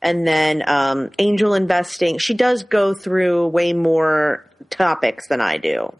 and then um angel investing. She does go through way more topics than I do.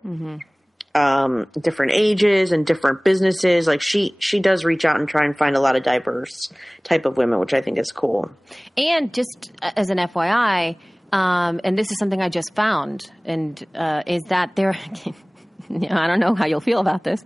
Um, different ages and different businesses. Like she, she does reach out and try and find a lot of diverse type of women, which I think is cool. And just as an FYI, um, and this is something I just found, and uh, is that there. I don't know how you'll feel about this,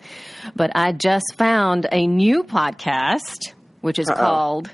but I just found a new podcast which is called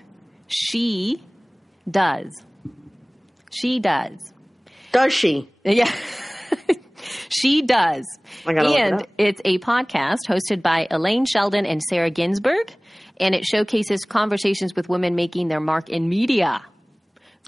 "She Does." She does. Does she? Yeah. she does. I it and it's a podcast hosted by Elaine Sheldon and Sarah Ginsburg, and it showcases conversations with women making their mark in media.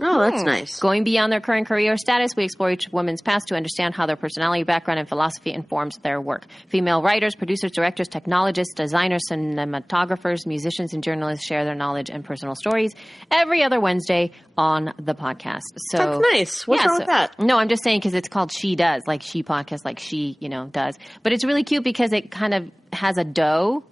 Oh, that's hmm. nice. Going beyond their current career status, we explore each woman's past to understand how their personality, background, and philosophy informs their work. Female writers, producers, directors, technologists, designers, cinematographers, musicians, and journalists share their knowledge and personal stories every other Wednesday on the podcast. So That's nice. What's wrong with that? No, I'm just saying because it's called She Does, like She Podcast, like she, you know, does. But it's really cute because it kind of has a dough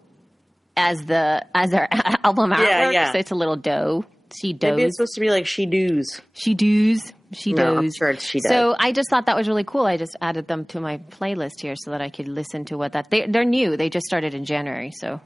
as the as their album artwork. Yeah, yeah. So it's a little doe. She does. Maybe it's supposed to be like she does. She does. She No, does. I'm sure it's she does. So I just thought that was really cool. I just added them to my playlist here so that I could listen to what that they they're new. They just started in January, so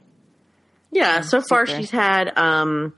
Yeah, so far she's had um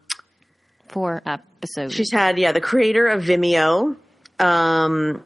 four episodes. she's had yeah, the creator of Vimeo, um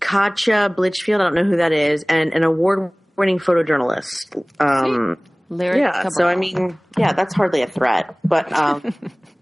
Katja Blichfeld, I don't know who that is, and an award winning photojournalist. Um Lyric yeah, so I mean, yeah, that's hardly a threat. But um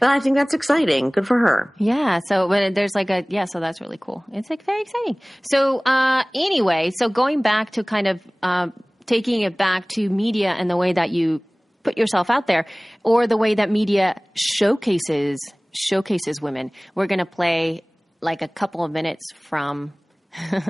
but I think that's exciting. Good for her. Yeah, so when there's like a yeah, so that's really cool. It's like very exciting. So uh anyway, so going back to kind of um taking it back to media and the way that you put yourself out there or the way that media showcases showcases women. We're going to play like a couple of minutes from a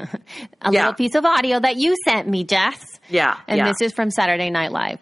Yeah. little piece of audio that you sent me, Jess. Yeah, And yeah. this is from Saturday Night Live.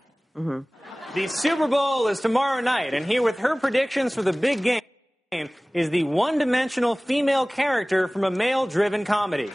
The Super Bowl is tomorrow night, and here with her predictions for the big game is the one dimensional female character from a male driven comedy.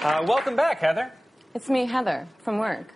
Uh, welcome back, Heather. It's me, Heather, from work.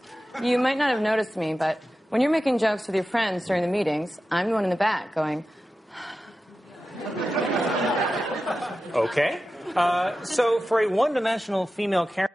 You might not have noticed me, but When you're making jokes with your friends during the meetings, I'm the one in the back going, Okay. Uh, so, for a one dimensional female character,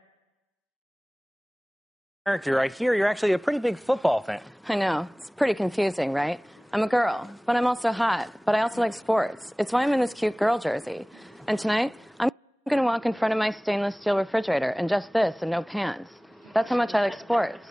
I hear you're actually a pretty big football fan. I know. It's pretty confusing, right? I'm a girl, but I'm also hot, but I also like sports. It's why I'm in this cute girl jersey. And tonight, I'm going to walk in front of my stainless steel refrigerator in just this and no pants. That's how much I like sports.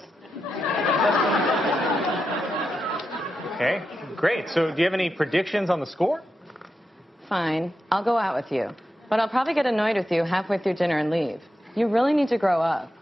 Okay, great. So, do you have any predictions on the score? Fine, I'll go out with you. But I'll probably get annoyed with you halfway through dinner and leave. You really need to grow up.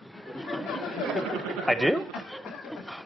I do?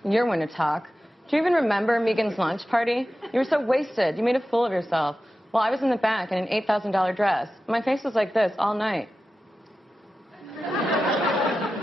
You're one to talk. Do you even remember Megan's lunch party? You were so wasted. You made a fool of yourself. Well, I was in the back in an $8,000 dress. My face was like this all night.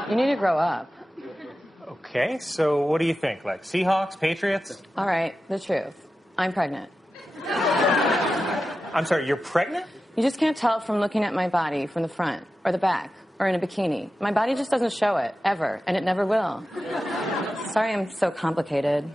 You need to grow up. Okay, so what do you think? Like Seahawks, Patriots? All right, the truth. I'm pregnant. I'm sorry, you're pregnant? You just can't tell from looking at my body from the front or the back or in a bikini. My body just doesn't show it, ever, and it never will. Sorry I'm so complicated.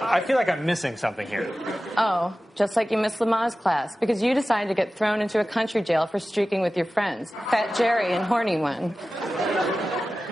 I feel like I'm missing something here. Oh, just like you missed Lamaze class because you decided to get thrown into a country jail for streaking with your friends, Fat Jerry and Horny One.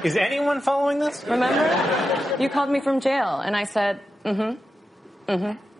Is anyone following this? Remember? You called me from jail, and I said, mm hmm, mm hmm.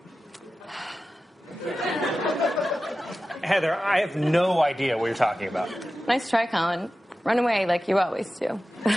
Heather, I have no idea what you're talking about. Nice try, Colin. Run away like you always do.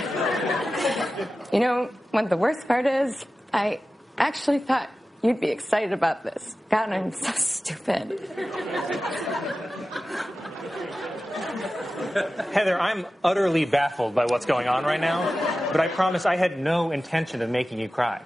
you know what the worst part is? I actually thought you'd be excited about this. God, I'm so stupid. Heather, I'm utterly baffled by what's going on right now, but I promise I had no intention of making you cry.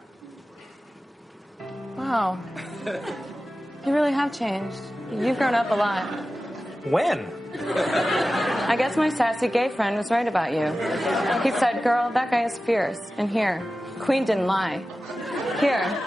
Wow. You really have changed. You've grown up a lot. When? I guess my sassy gay friend was right about you. He said, Girl, that guy is fierce. And here, Queen didn't lie. Here,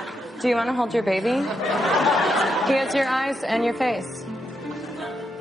do you want to hold your baby? He has your eyes and your face.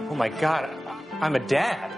Oh my God, I'm a dad.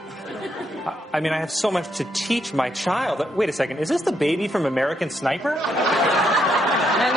I mean, I have so much to teach my child. Wait a second, is this the baby from American Sniper? I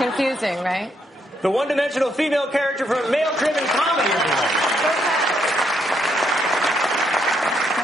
know. Confusing, right? The one dimensional female character from a male driven comedy.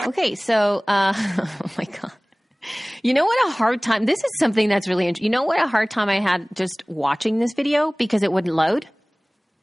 Okay, so, uh, oh my God. You know what a hard time, this is something that's really interesting. You know what a hard time I had just watching this video because it wouldn't load?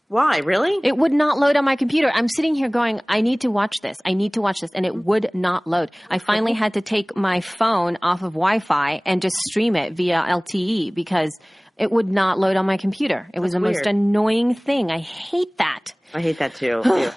Why? Really? It would not load on my computer. I'm sitting here going, I need to watch this. I need to watch this. And it would not load. I finally had to take my phone off of Wi Fi and just stream it via LTE because it would not load on my computer. It was the most annoying thing. I hate that. I hate that too.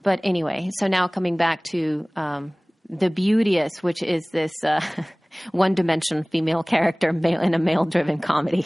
But anyway, so now coming back to um, the beauteous, which is this uh, one dimension female character male in a male driven comedy.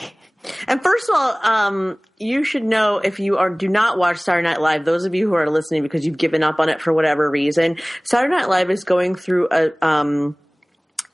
And first of all, um, you should know if you are do not watch Saturday Night Live. Those of you who are listening because you've given up on it for whatever reason, Saturday Night Live is going through a um,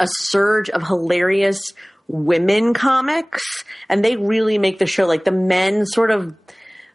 a surge of hilarious women comics, and they really make the show like the men sort of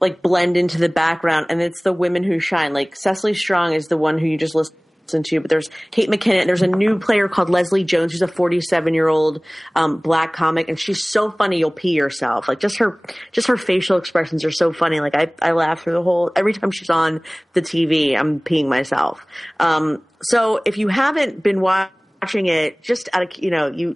like blend into the background, and it's the women who shine. Like Cecily Strong is the one who you just listen to, but there's Kate McKinnon. There's a new player called Leslie Jones, who's a 47 year old um, black comic, and she's so funny you'll pee yourself. Like just her, just her facial expressions are so funny. Like I, I laugh through the whole every time she's on the TV. I'm peeing myself. Um, so if you haven't been watching watching it just out of you know you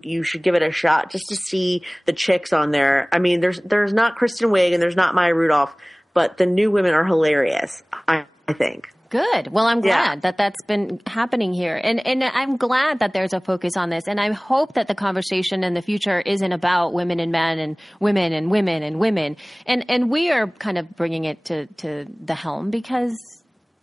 you should give it a shot just to see the chicks on there i mean there's there's not kristen wiig and there's not maya rudolph but the new women are hilarious i, I think Good. Well, I'm Yeah. glad that that's been happening here. And, and I'm glad that there's a focus on this. And I hope that the conversation in the future isn't about women and men and women and women and women. And, and we are kind of bringing it to, to the helm because,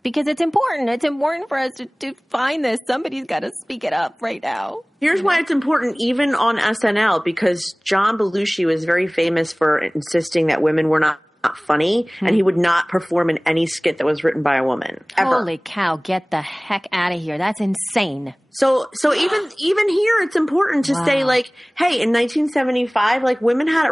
because it's important. It's important for us to, to find this. Somebody's got to speak it up right now. Here's why it's important, even on SNL, because John Belushi was very famous for insisting that women were not, not funny, and he hmm. would not perform in any skit that was written by a woman ever. Holy cow. Get the heck out of here. That's insane. So, so even even here, it's important to say like, hey, in 1975, like women had it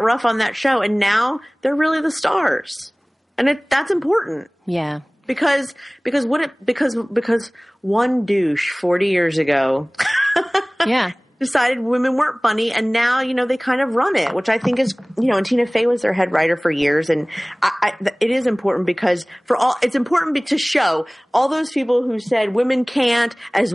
rough on that show, and now they're really the stars, and it, that's important Yeah. Because because what it because because one douche 40 years ago Yeah. decided women weren't funny, and now you know they kind of run it, which I think is you know. And Tina Fey was their head writer for years, and I, I, it is important because for all it's important to show all those people who said women can't, as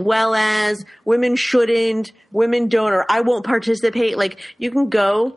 well as women shouldn't, women don't, or I won't participate. Like you can go,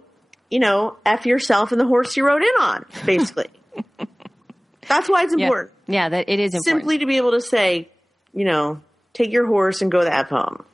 you know, f yourself and the horse you rode in on, basically. That's why it's important. Yeah, yeah that it is important. Simply to be able to say, you know, take your horse and go the f home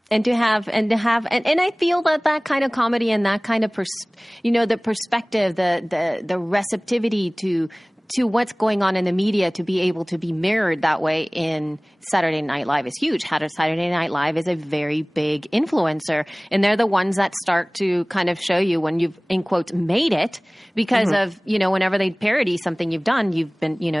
and to have and to have and, and I feel that that kind of comedy and that kind of pers- you know the perspective the the the receptivity to to what's going on in the media to be able to be mirrored that way in Saturday Night Live is huge. How does Saturday Night Live is a very big influencer, and they're the ones that start to kind of show you when you've in quotes made it because mm-hmm. of you know whenever they parody something you've done, you've been you know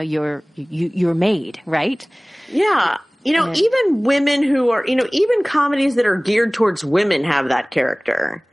you're you, you're made right. Yeah, you know, and, even women who are, you know, even comedies that are geared towards women have that character.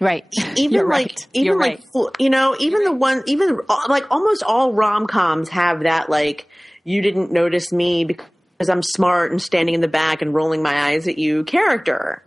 Right. Even You're like, right. even You're like, right. you know, even the one, even uh, like almost all rom coms have that, like, you didn't notice me because I'm smart and standing in the back and rolling my eyes at you character.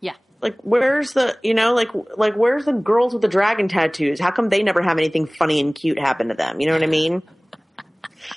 Yeah. Like, where's the, you know, like, like, where's the girls with the dragon tattoos? How come they never have anything funny and cute happen to them? You know what I mean?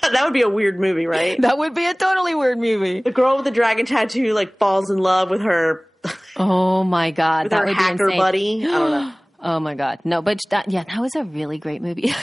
that would be a weird movie, right? That would be a totally weird movie. The girl with the dragon tattoo like falls in love with her. Oh my god, with that would hacker be insane. buddy. I don't know. Oh my god, no, but that yeah, that was a really great movie. I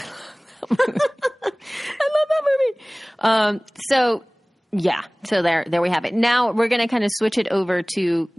love that movie. Um, so yeah, so there, there we have it. Now we're going to kind of switch it over to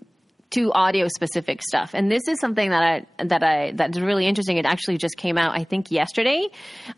to audio specific stuff. And this is something that I that I that's really interesting. It actually just came out, I think, yesterday.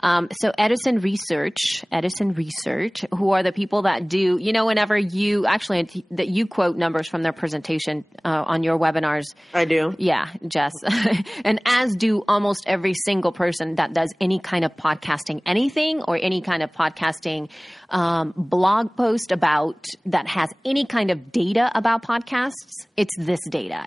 Um, so Edison Research, Edison Research, who are the people that do, you know, whenever you actually that you quote numbers from their presentation uh, on your webinars. I do. Yeah, Jess, and as do almost every single person that does any kind of podcasting, anything or any kind of podcasting um, blog post about that has any kind of data about podcasts. It's this data.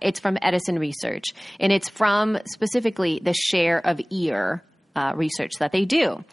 It's from Edison Research, and it's from specifically the share of ear uh, research that they do.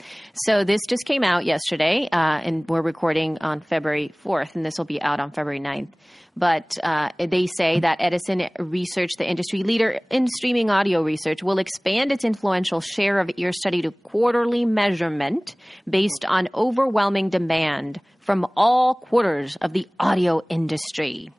So this just came out yesterday, uh, and we're recording on February 4th, and this will be out on February 9th. But uh, they say that Edison Research, the industry leader in streaming audio research, will expand its influential share of ear study to quarterly measurement based on overwhelming demand from all quarters of the audio industry.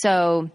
So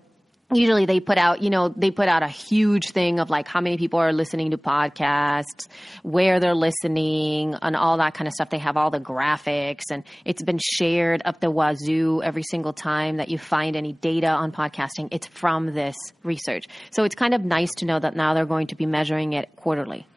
usually they put out you know they put out a huge thing of like how many people are listening to podcasts where they're listening and all that kind of stuff. They have all the graphics and it's been shared up the wazoo every single time that you find any data on podcasting. It's from this research. So it's kind of nice to know that now they're going to be measuring it quarterly.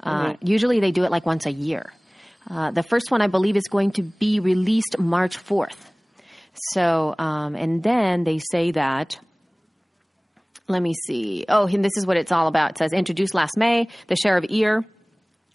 Uh, usually they do it like once a year. Uh, the first one i believe is going to be released march 4th so um, and then they say that let me see. Oh, and this is what it's all about. It says introduced last May, the share of ear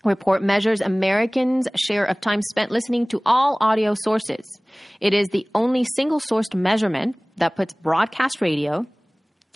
report measures Americans' share of time spent listening to all audio sources. It is the only single sourced measurement that puts broadcast radio,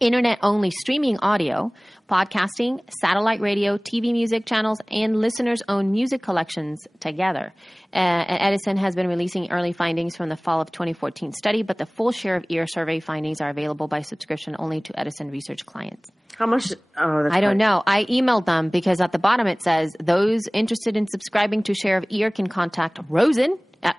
internet only streaming audio, podcasting, satellite radio, TV music channels, and listeners' own music collections together. Uh, Edison has been releasing early findings from the fall of 2014 study, but the full share of ear survey findings are available by subscription only to Edison research clients. How much? Oh, I don't know. I emailed them because at the bottom it says those interested in subscribing to Share of Ear can contact Rosin at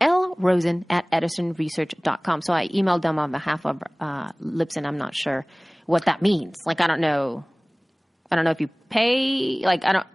lrosin at edisonresearch.com. So I emailed them on behalf of uh, Libsyn. I'm not sure what that means. Like, I don't know. I don't know if you pay. Like, I don't.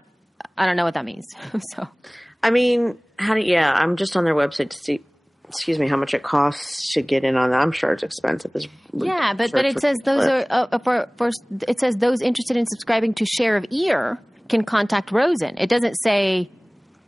I don't know what that means. so I mean, how do? Yeah, I'm just on their website to see. Excuse me, how much it costs to get in on that? I'm sure it's expensive. As yeah, but but it says those are uh, for for it says those interested in subscribing to Share of Ear can contact Rosin. It doesn't say,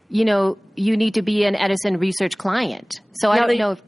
you know, you need to be an Edison research client. So I don't they- know if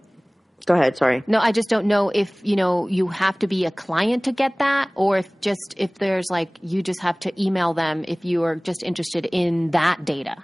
Go ahead. Sorry. no, I just don't know if you know you have to be a client to get that, or if just if there's like you just have to email them if you are just interested in that data.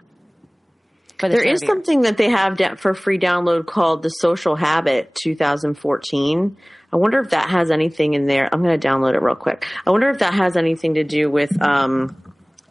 The There is something that they have for free download called the Social Habit 2014. I wonder if that has anything in there. I'm going to download it real quick. I wonder if that has anything to do with, um,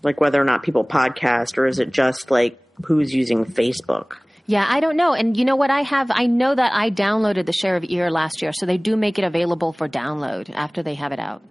like whether or not people podcast, or is it just like who's using Facebook? Yeah, I don't know. And you know what I have? I know that I downloaded the Share of Ear last year, so they do make it available for download after they have it out.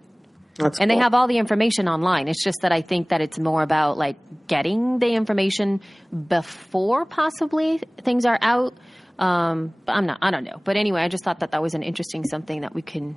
That's and they have all the information online. It's just that I think that it's more about like getting the information before possibly things are out. Um, but I'm not. I don't know. But anyway, I just thought that that was an interesting something that we can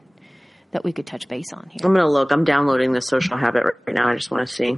that we could touch base on here I'm gonna look. I'm downloading the social habit right now. I just want to see.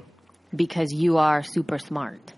because you are super smart,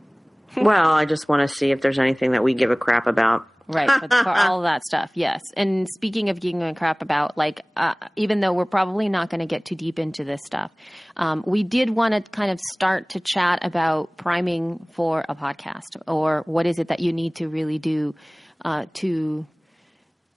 well, I just want to see if there's anything that we give a crap about. right? For, for all of that stuff, yes. And speaking of giving a crap about, like, uh, even though we're probably not going to get too deep into this stuff, um, we did want to kind of start to chat about priming for a podcast, or what is it that you need to really do uh, to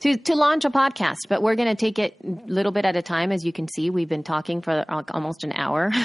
to to launch a podcast. But we're going to take it a little bit at a time. As you can see, we've been talking for like almost an hour.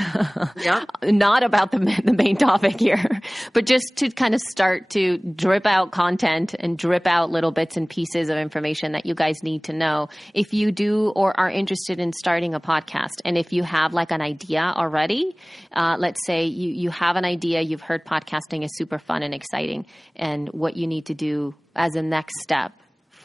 Yeah. Not about the the main topic here, but just to kind of start to drip out content and drip out little bits and pieces of information that you guys need to know if you do or are interested in starting a podcast. And if you have like an idea already, uh, let's say you you have an idea, you've heard podcasting is super fun and exciting, and what you need to do as a next step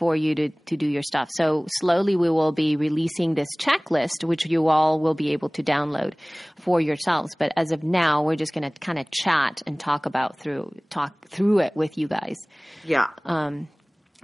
for you to, to do your stuff. So slowly we will be releasing this checklist, which you all will be able to download for yourselves. But as of now, we're just going to kind of chat and talk about through, talk through it with you guys. Yeah.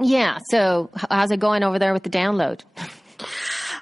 Yeah. So how's it going over there with the download?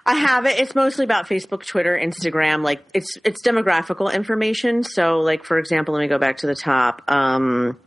I have it. It's mostly about Facebook, Twitter, Instagram. Like it's it's demographical information. So, like for example, let me go back to the top. Um,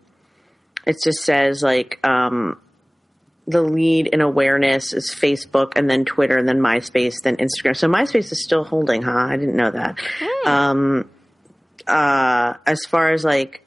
it just says like um, the lead in awareness is Facebook, and then Twitter, and then MySpace, then Instagram. So MySpace is still holding, huh? I didn't know that. Um, uh, as far as like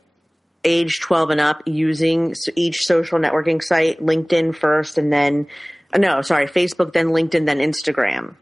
age 12 and up using each social networking site, LinkedIn first, and then, uh, no, sorry, Facebook, then LinkedIn, then Instagram,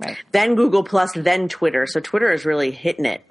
Right. then Google Plus, then Twitter. So Twitter is really hitting it.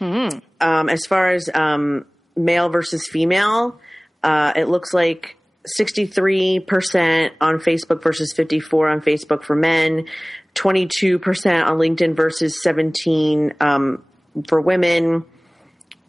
Um, as far as um, male versus female, uh, it looks like 63% on Facebook versus 54 on Facebook for men, 22% on LinkedIn versus 17 um, for women.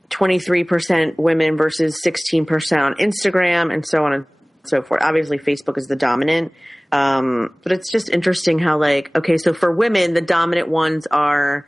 23% women versus 16% on Instagram and so on and so forth. Obviously, Facebook is the dominant. Um, but it's just interesting how, like, okay, so for women, the dominant ones are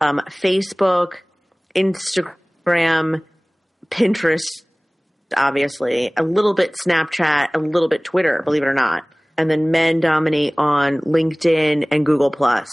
um, Facebook, Instagram, Pinterest, obviously, a little bit Snapchat, a little bit Twitter, believe it or not. And then men dominate on LinkedIn and Google Plus.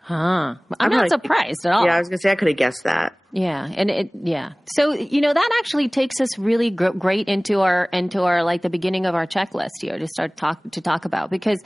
Huh. I'm, I'm not like- surprised at all. Yeah, I was gonna say I could have guessed that. Yeah, and it yeah. So you know that actually takes us really gr- great into our into our like the beginning of our checklist here to start talk to talk about because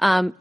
um,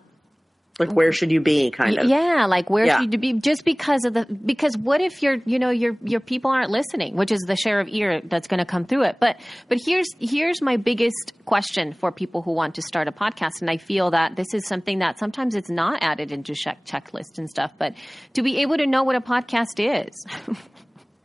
Like, where should you be? Kind of. yeah, like where Yeah. should you be just because of the because what if your you know your your people aren't listening, which is the share of ear that's going to come through it. But but here's here's my biggest question for people who want to start a podcast, and I feel that this is something that sometimes it's not added into check checklist and stuff, but to be able to know what a podcast is.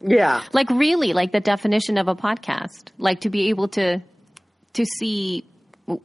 Yeah. like really like the definition of a podcast like to be able to to see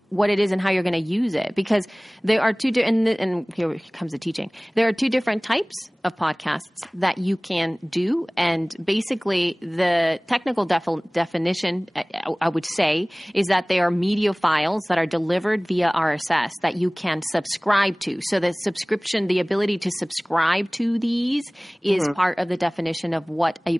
what it is and how you're going to use it because there are two di- and, and here comes the teaching. There are two different types of podcasts that you can do and basically the technical defi- definition I, I would say is that they are media files that are delivered via RSS that you can subscribe to. So the subscription the ability to subscribe to these is mm-hmm. part of the definition of what a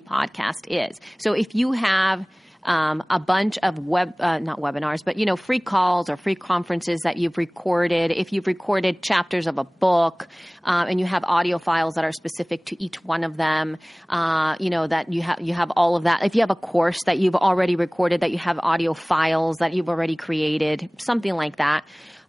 podcast is. So if you have um, a bunch of web, uh, not webinars, but you know, free calls or free conferences that you've recorded. If you've recorded chapters of a book, um, and you have audio files that are specific to each one of them, uh, you know that you have you have all of that. If you have a course that you've already recorded, that you have audio files that you've already created, something like that.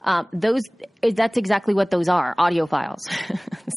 Um, those that's exactly what those are audio files.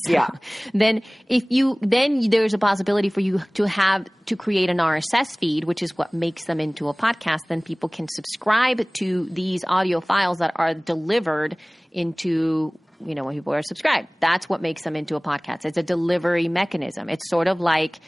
So Yeah. then if you then there's a possibility for you to have to create an RSS feed which is what makes them into a podcast. Then people can subscribe to these audio files that are delivered into you know when people are subscribed. That's what makes them into a podcast. It's a delivery mechanism. It's sort of like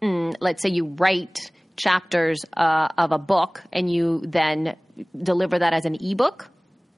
mm, let's say you write chapters uh, of a book and you then deliver that as an ebook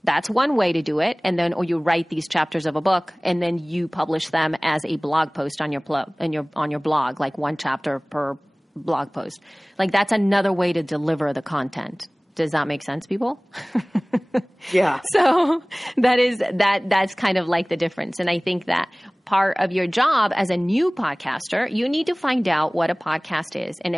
that's one way to do it. And then or you write these chapters of a book and then you publish them as a blog post on your in your on your blog like one chapter per blog post. Like that's another way to deliver the content does that make sense people Yeah. So that is that that's kind of like the difference. And I think that part of your job as a new podcaster, you need to find out what a podcast is and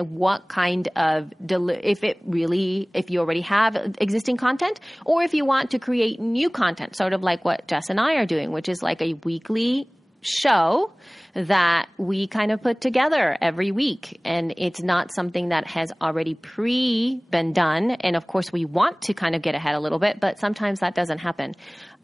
what kind of deli- if it really if you already have existing content or if you want to create new content, sort of like what Jess and I are doing, which is like a weekly show that we kind of put together every week. And it's not something that has already pre been done. And of course, we want to kind of get ahead a little bit, but sometimes that doesn't happen.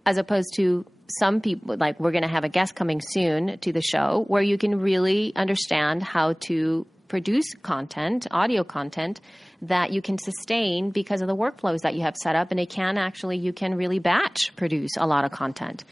As opposed to some people, like we're going to have a guest coming soon to the show where you can really understand how to produce content, audio content that you can sustain because of the workflows that you have set up. And it can actually, you can really batch produce a lot of content.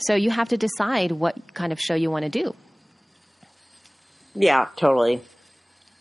So you have to decide what kind of show you want to do. Yeah, totally.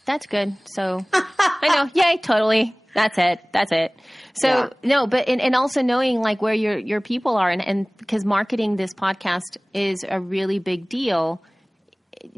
That's good. So I know. Yay, totally. That's it. That's it. So Yeah. no, but and, and also knowing like where your your people are and, and because marketing this podcast is a really big deal,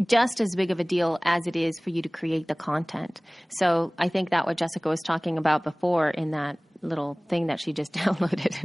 just as big of a deal as it is for you to create the content. So I think that what Jessica was talking about before in that little thing that she just downloaded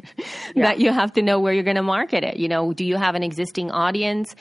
that you have to know where you're going to market it. You know, do you have an existing audience?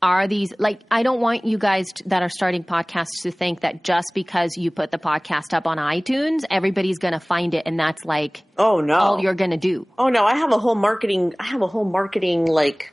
are these like i don't want you guys t- that are starting podcasts to think that just because you put the podcast up on itunes everybody's going to find it and that's like Oh no. all you're going to do Oh no, I have a whole marketing I have a whole marketing like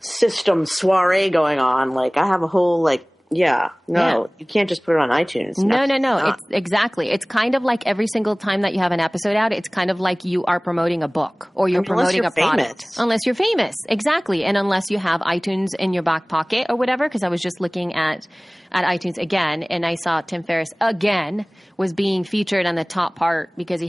system soiree going on. Like I have a whole like yeah. No, Yeah. you can't just put it on iTunes. no no no it's exactly it's kind of like every single time that you have an episode out it's kind of like you are promoting a book or you're unless promoting you're a product famous. unless you're famous exactly and unless you have itunes in your back pocket or whatever because i was just looking at at itunes again and i saw tim ferriss again was being featured on the top part because he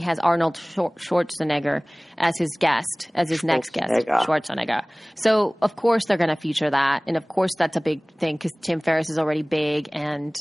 has arnold schwarzenegger as his guest as his next guest Schwarzenegger. schwarzenegger so of course they're going to feature that and of course that's a big thing because tim ferriss is already big and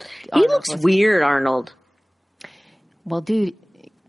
he Arnold looks was- weird, Arnold. well, dude,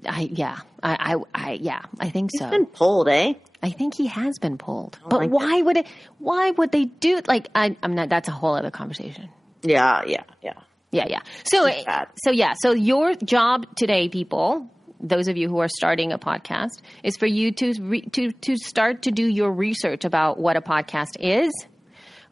I yeah, I I, I yeah, I think so. He's been pulled, eh? I think he has been pulled. but like why would it? Why would they do? Like, I, I'm not. That's a whole other conversation. Yeah, yeah, yeah. Yeah, yeah. So, It's so yeah. So your job today, people, those of you who are starting a podcast, is for you to re, to to start to do your research about what a podcast is,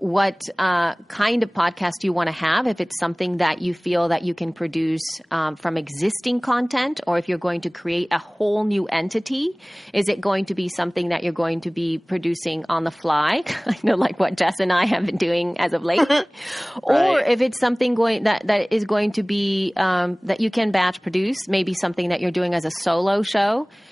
what uh, kind of podcast you want to have. If it's something that you feel that you can produce um, from existing content, or if you're going to create a whole new entity, is it going to be something that you're going to be producing on the fly? I know, like what Jess and I have been doing as of late, or if it's something going that that is going to be um, that you can batch produce, maybe something that you're doing as a solo show,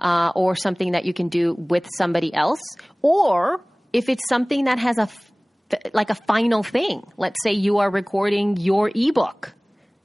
uh, or something that you can do with somebody else, or if it's something that has a f- like a final thing. Let's say you are recording your ebook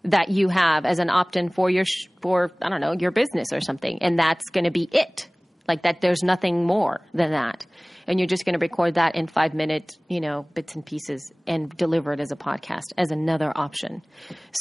that you have as an opt-in for your for I don't know your business or something, and that's going to be it. Like that, there's nothing more than that, and you're just going to record that in five minute, you know, bits and pieces and deliver it as a podcast as another option.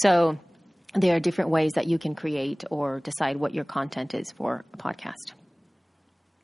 So there are different ways that you can create or decide what your content is for a podcast.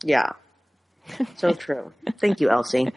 Yeah. So true. Thank you, Elsie.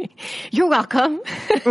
You're welcome.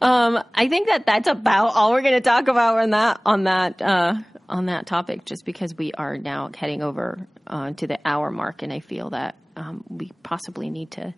um, I think that that's about all we're going to talk about on that on that uh, on that topic, just because we are now heading over uh, to the hour mark, and I feel that um, we possibly need to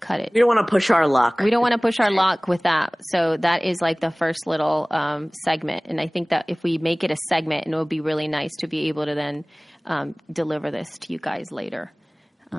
cut it. We don't want to push our luck. We don't want to push our luck with that. So that is like the first little um, segment. And I think that if we make it a segment, and it would be really nice to be able to then um, deliver this to you guys later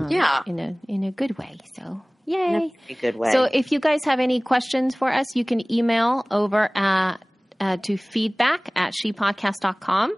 yeah. in a in a good way. So yay! a good way. So if you guys have any questions for us, you can email over at, uh, to feedback at shepodcast.com.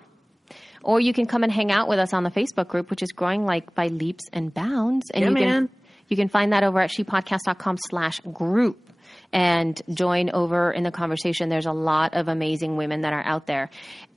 Or you can come and hang out with us on the Facebook group, which is growing like by leaps and bounds. And Yeah, you man. can you can find that over at shepodcast.com slash group and join over in the conversation. There's a lot of amazing women that are out there.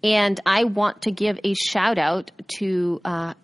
And I want to give a shout out to uh,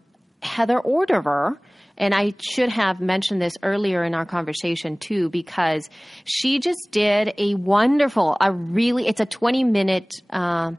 Heather Ordover. And I should have mentioned this earlier in our conversation too, because she just did a wonderful, a really, it's a 20 minute uh,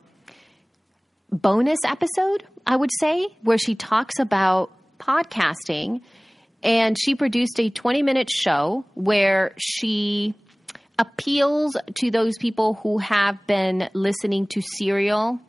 bonus episode, I would say, where she talks about podcasting. And she produced a 20 minute show where she appeals to those people who have been listening to Serial.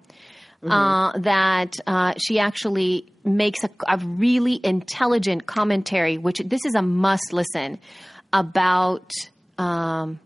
Uh, that uh, she actually makes a, a really intelligent commentary, which this is a must listen about um,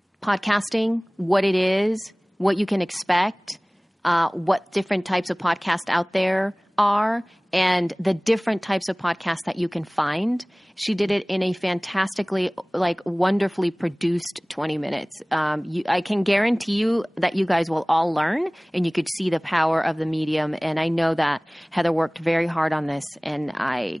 podcasting, what it is, what you can expect, uh, what different types of podcasts out there are, and the different types of podcasts that you can find. She did it in a fantastically, like, wonderfully produced 20 minutes. Um, you, I can guarantee you that you guys will all learn and you could see the power of the medium. And I know that Heather worked very hard on this, and I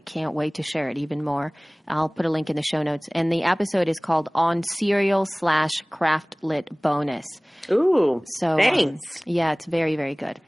can't wait to share it even more. I'll put a link in the show notes. And the episode is called On Serial slash Craftlit Bonus. Ooh, So, um, thanks. yeah, it's very, very good.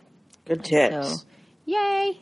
Good tips. So, yay.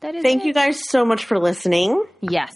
That is Thank it. you guys so much for listening. Yes.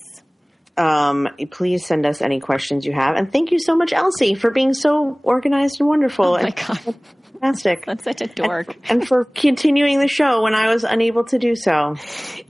Um, please send us any questions you have, and thank you so much, Elsie, for being so organized and wonderful. Oh my and God. fantastic. That's such a dork. and for continuing the show when I was unable to do so.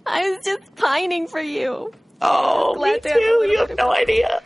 I was just pining for you. Oh, me Glad to have a too. You have no idea.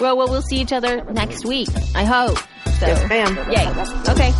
Well, well, we'll see each other next week. I hope. So, Yes, ma'am. yay. Okay.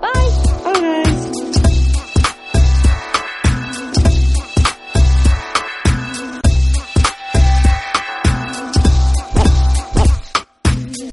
Bye. Bye, guys.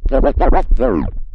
There.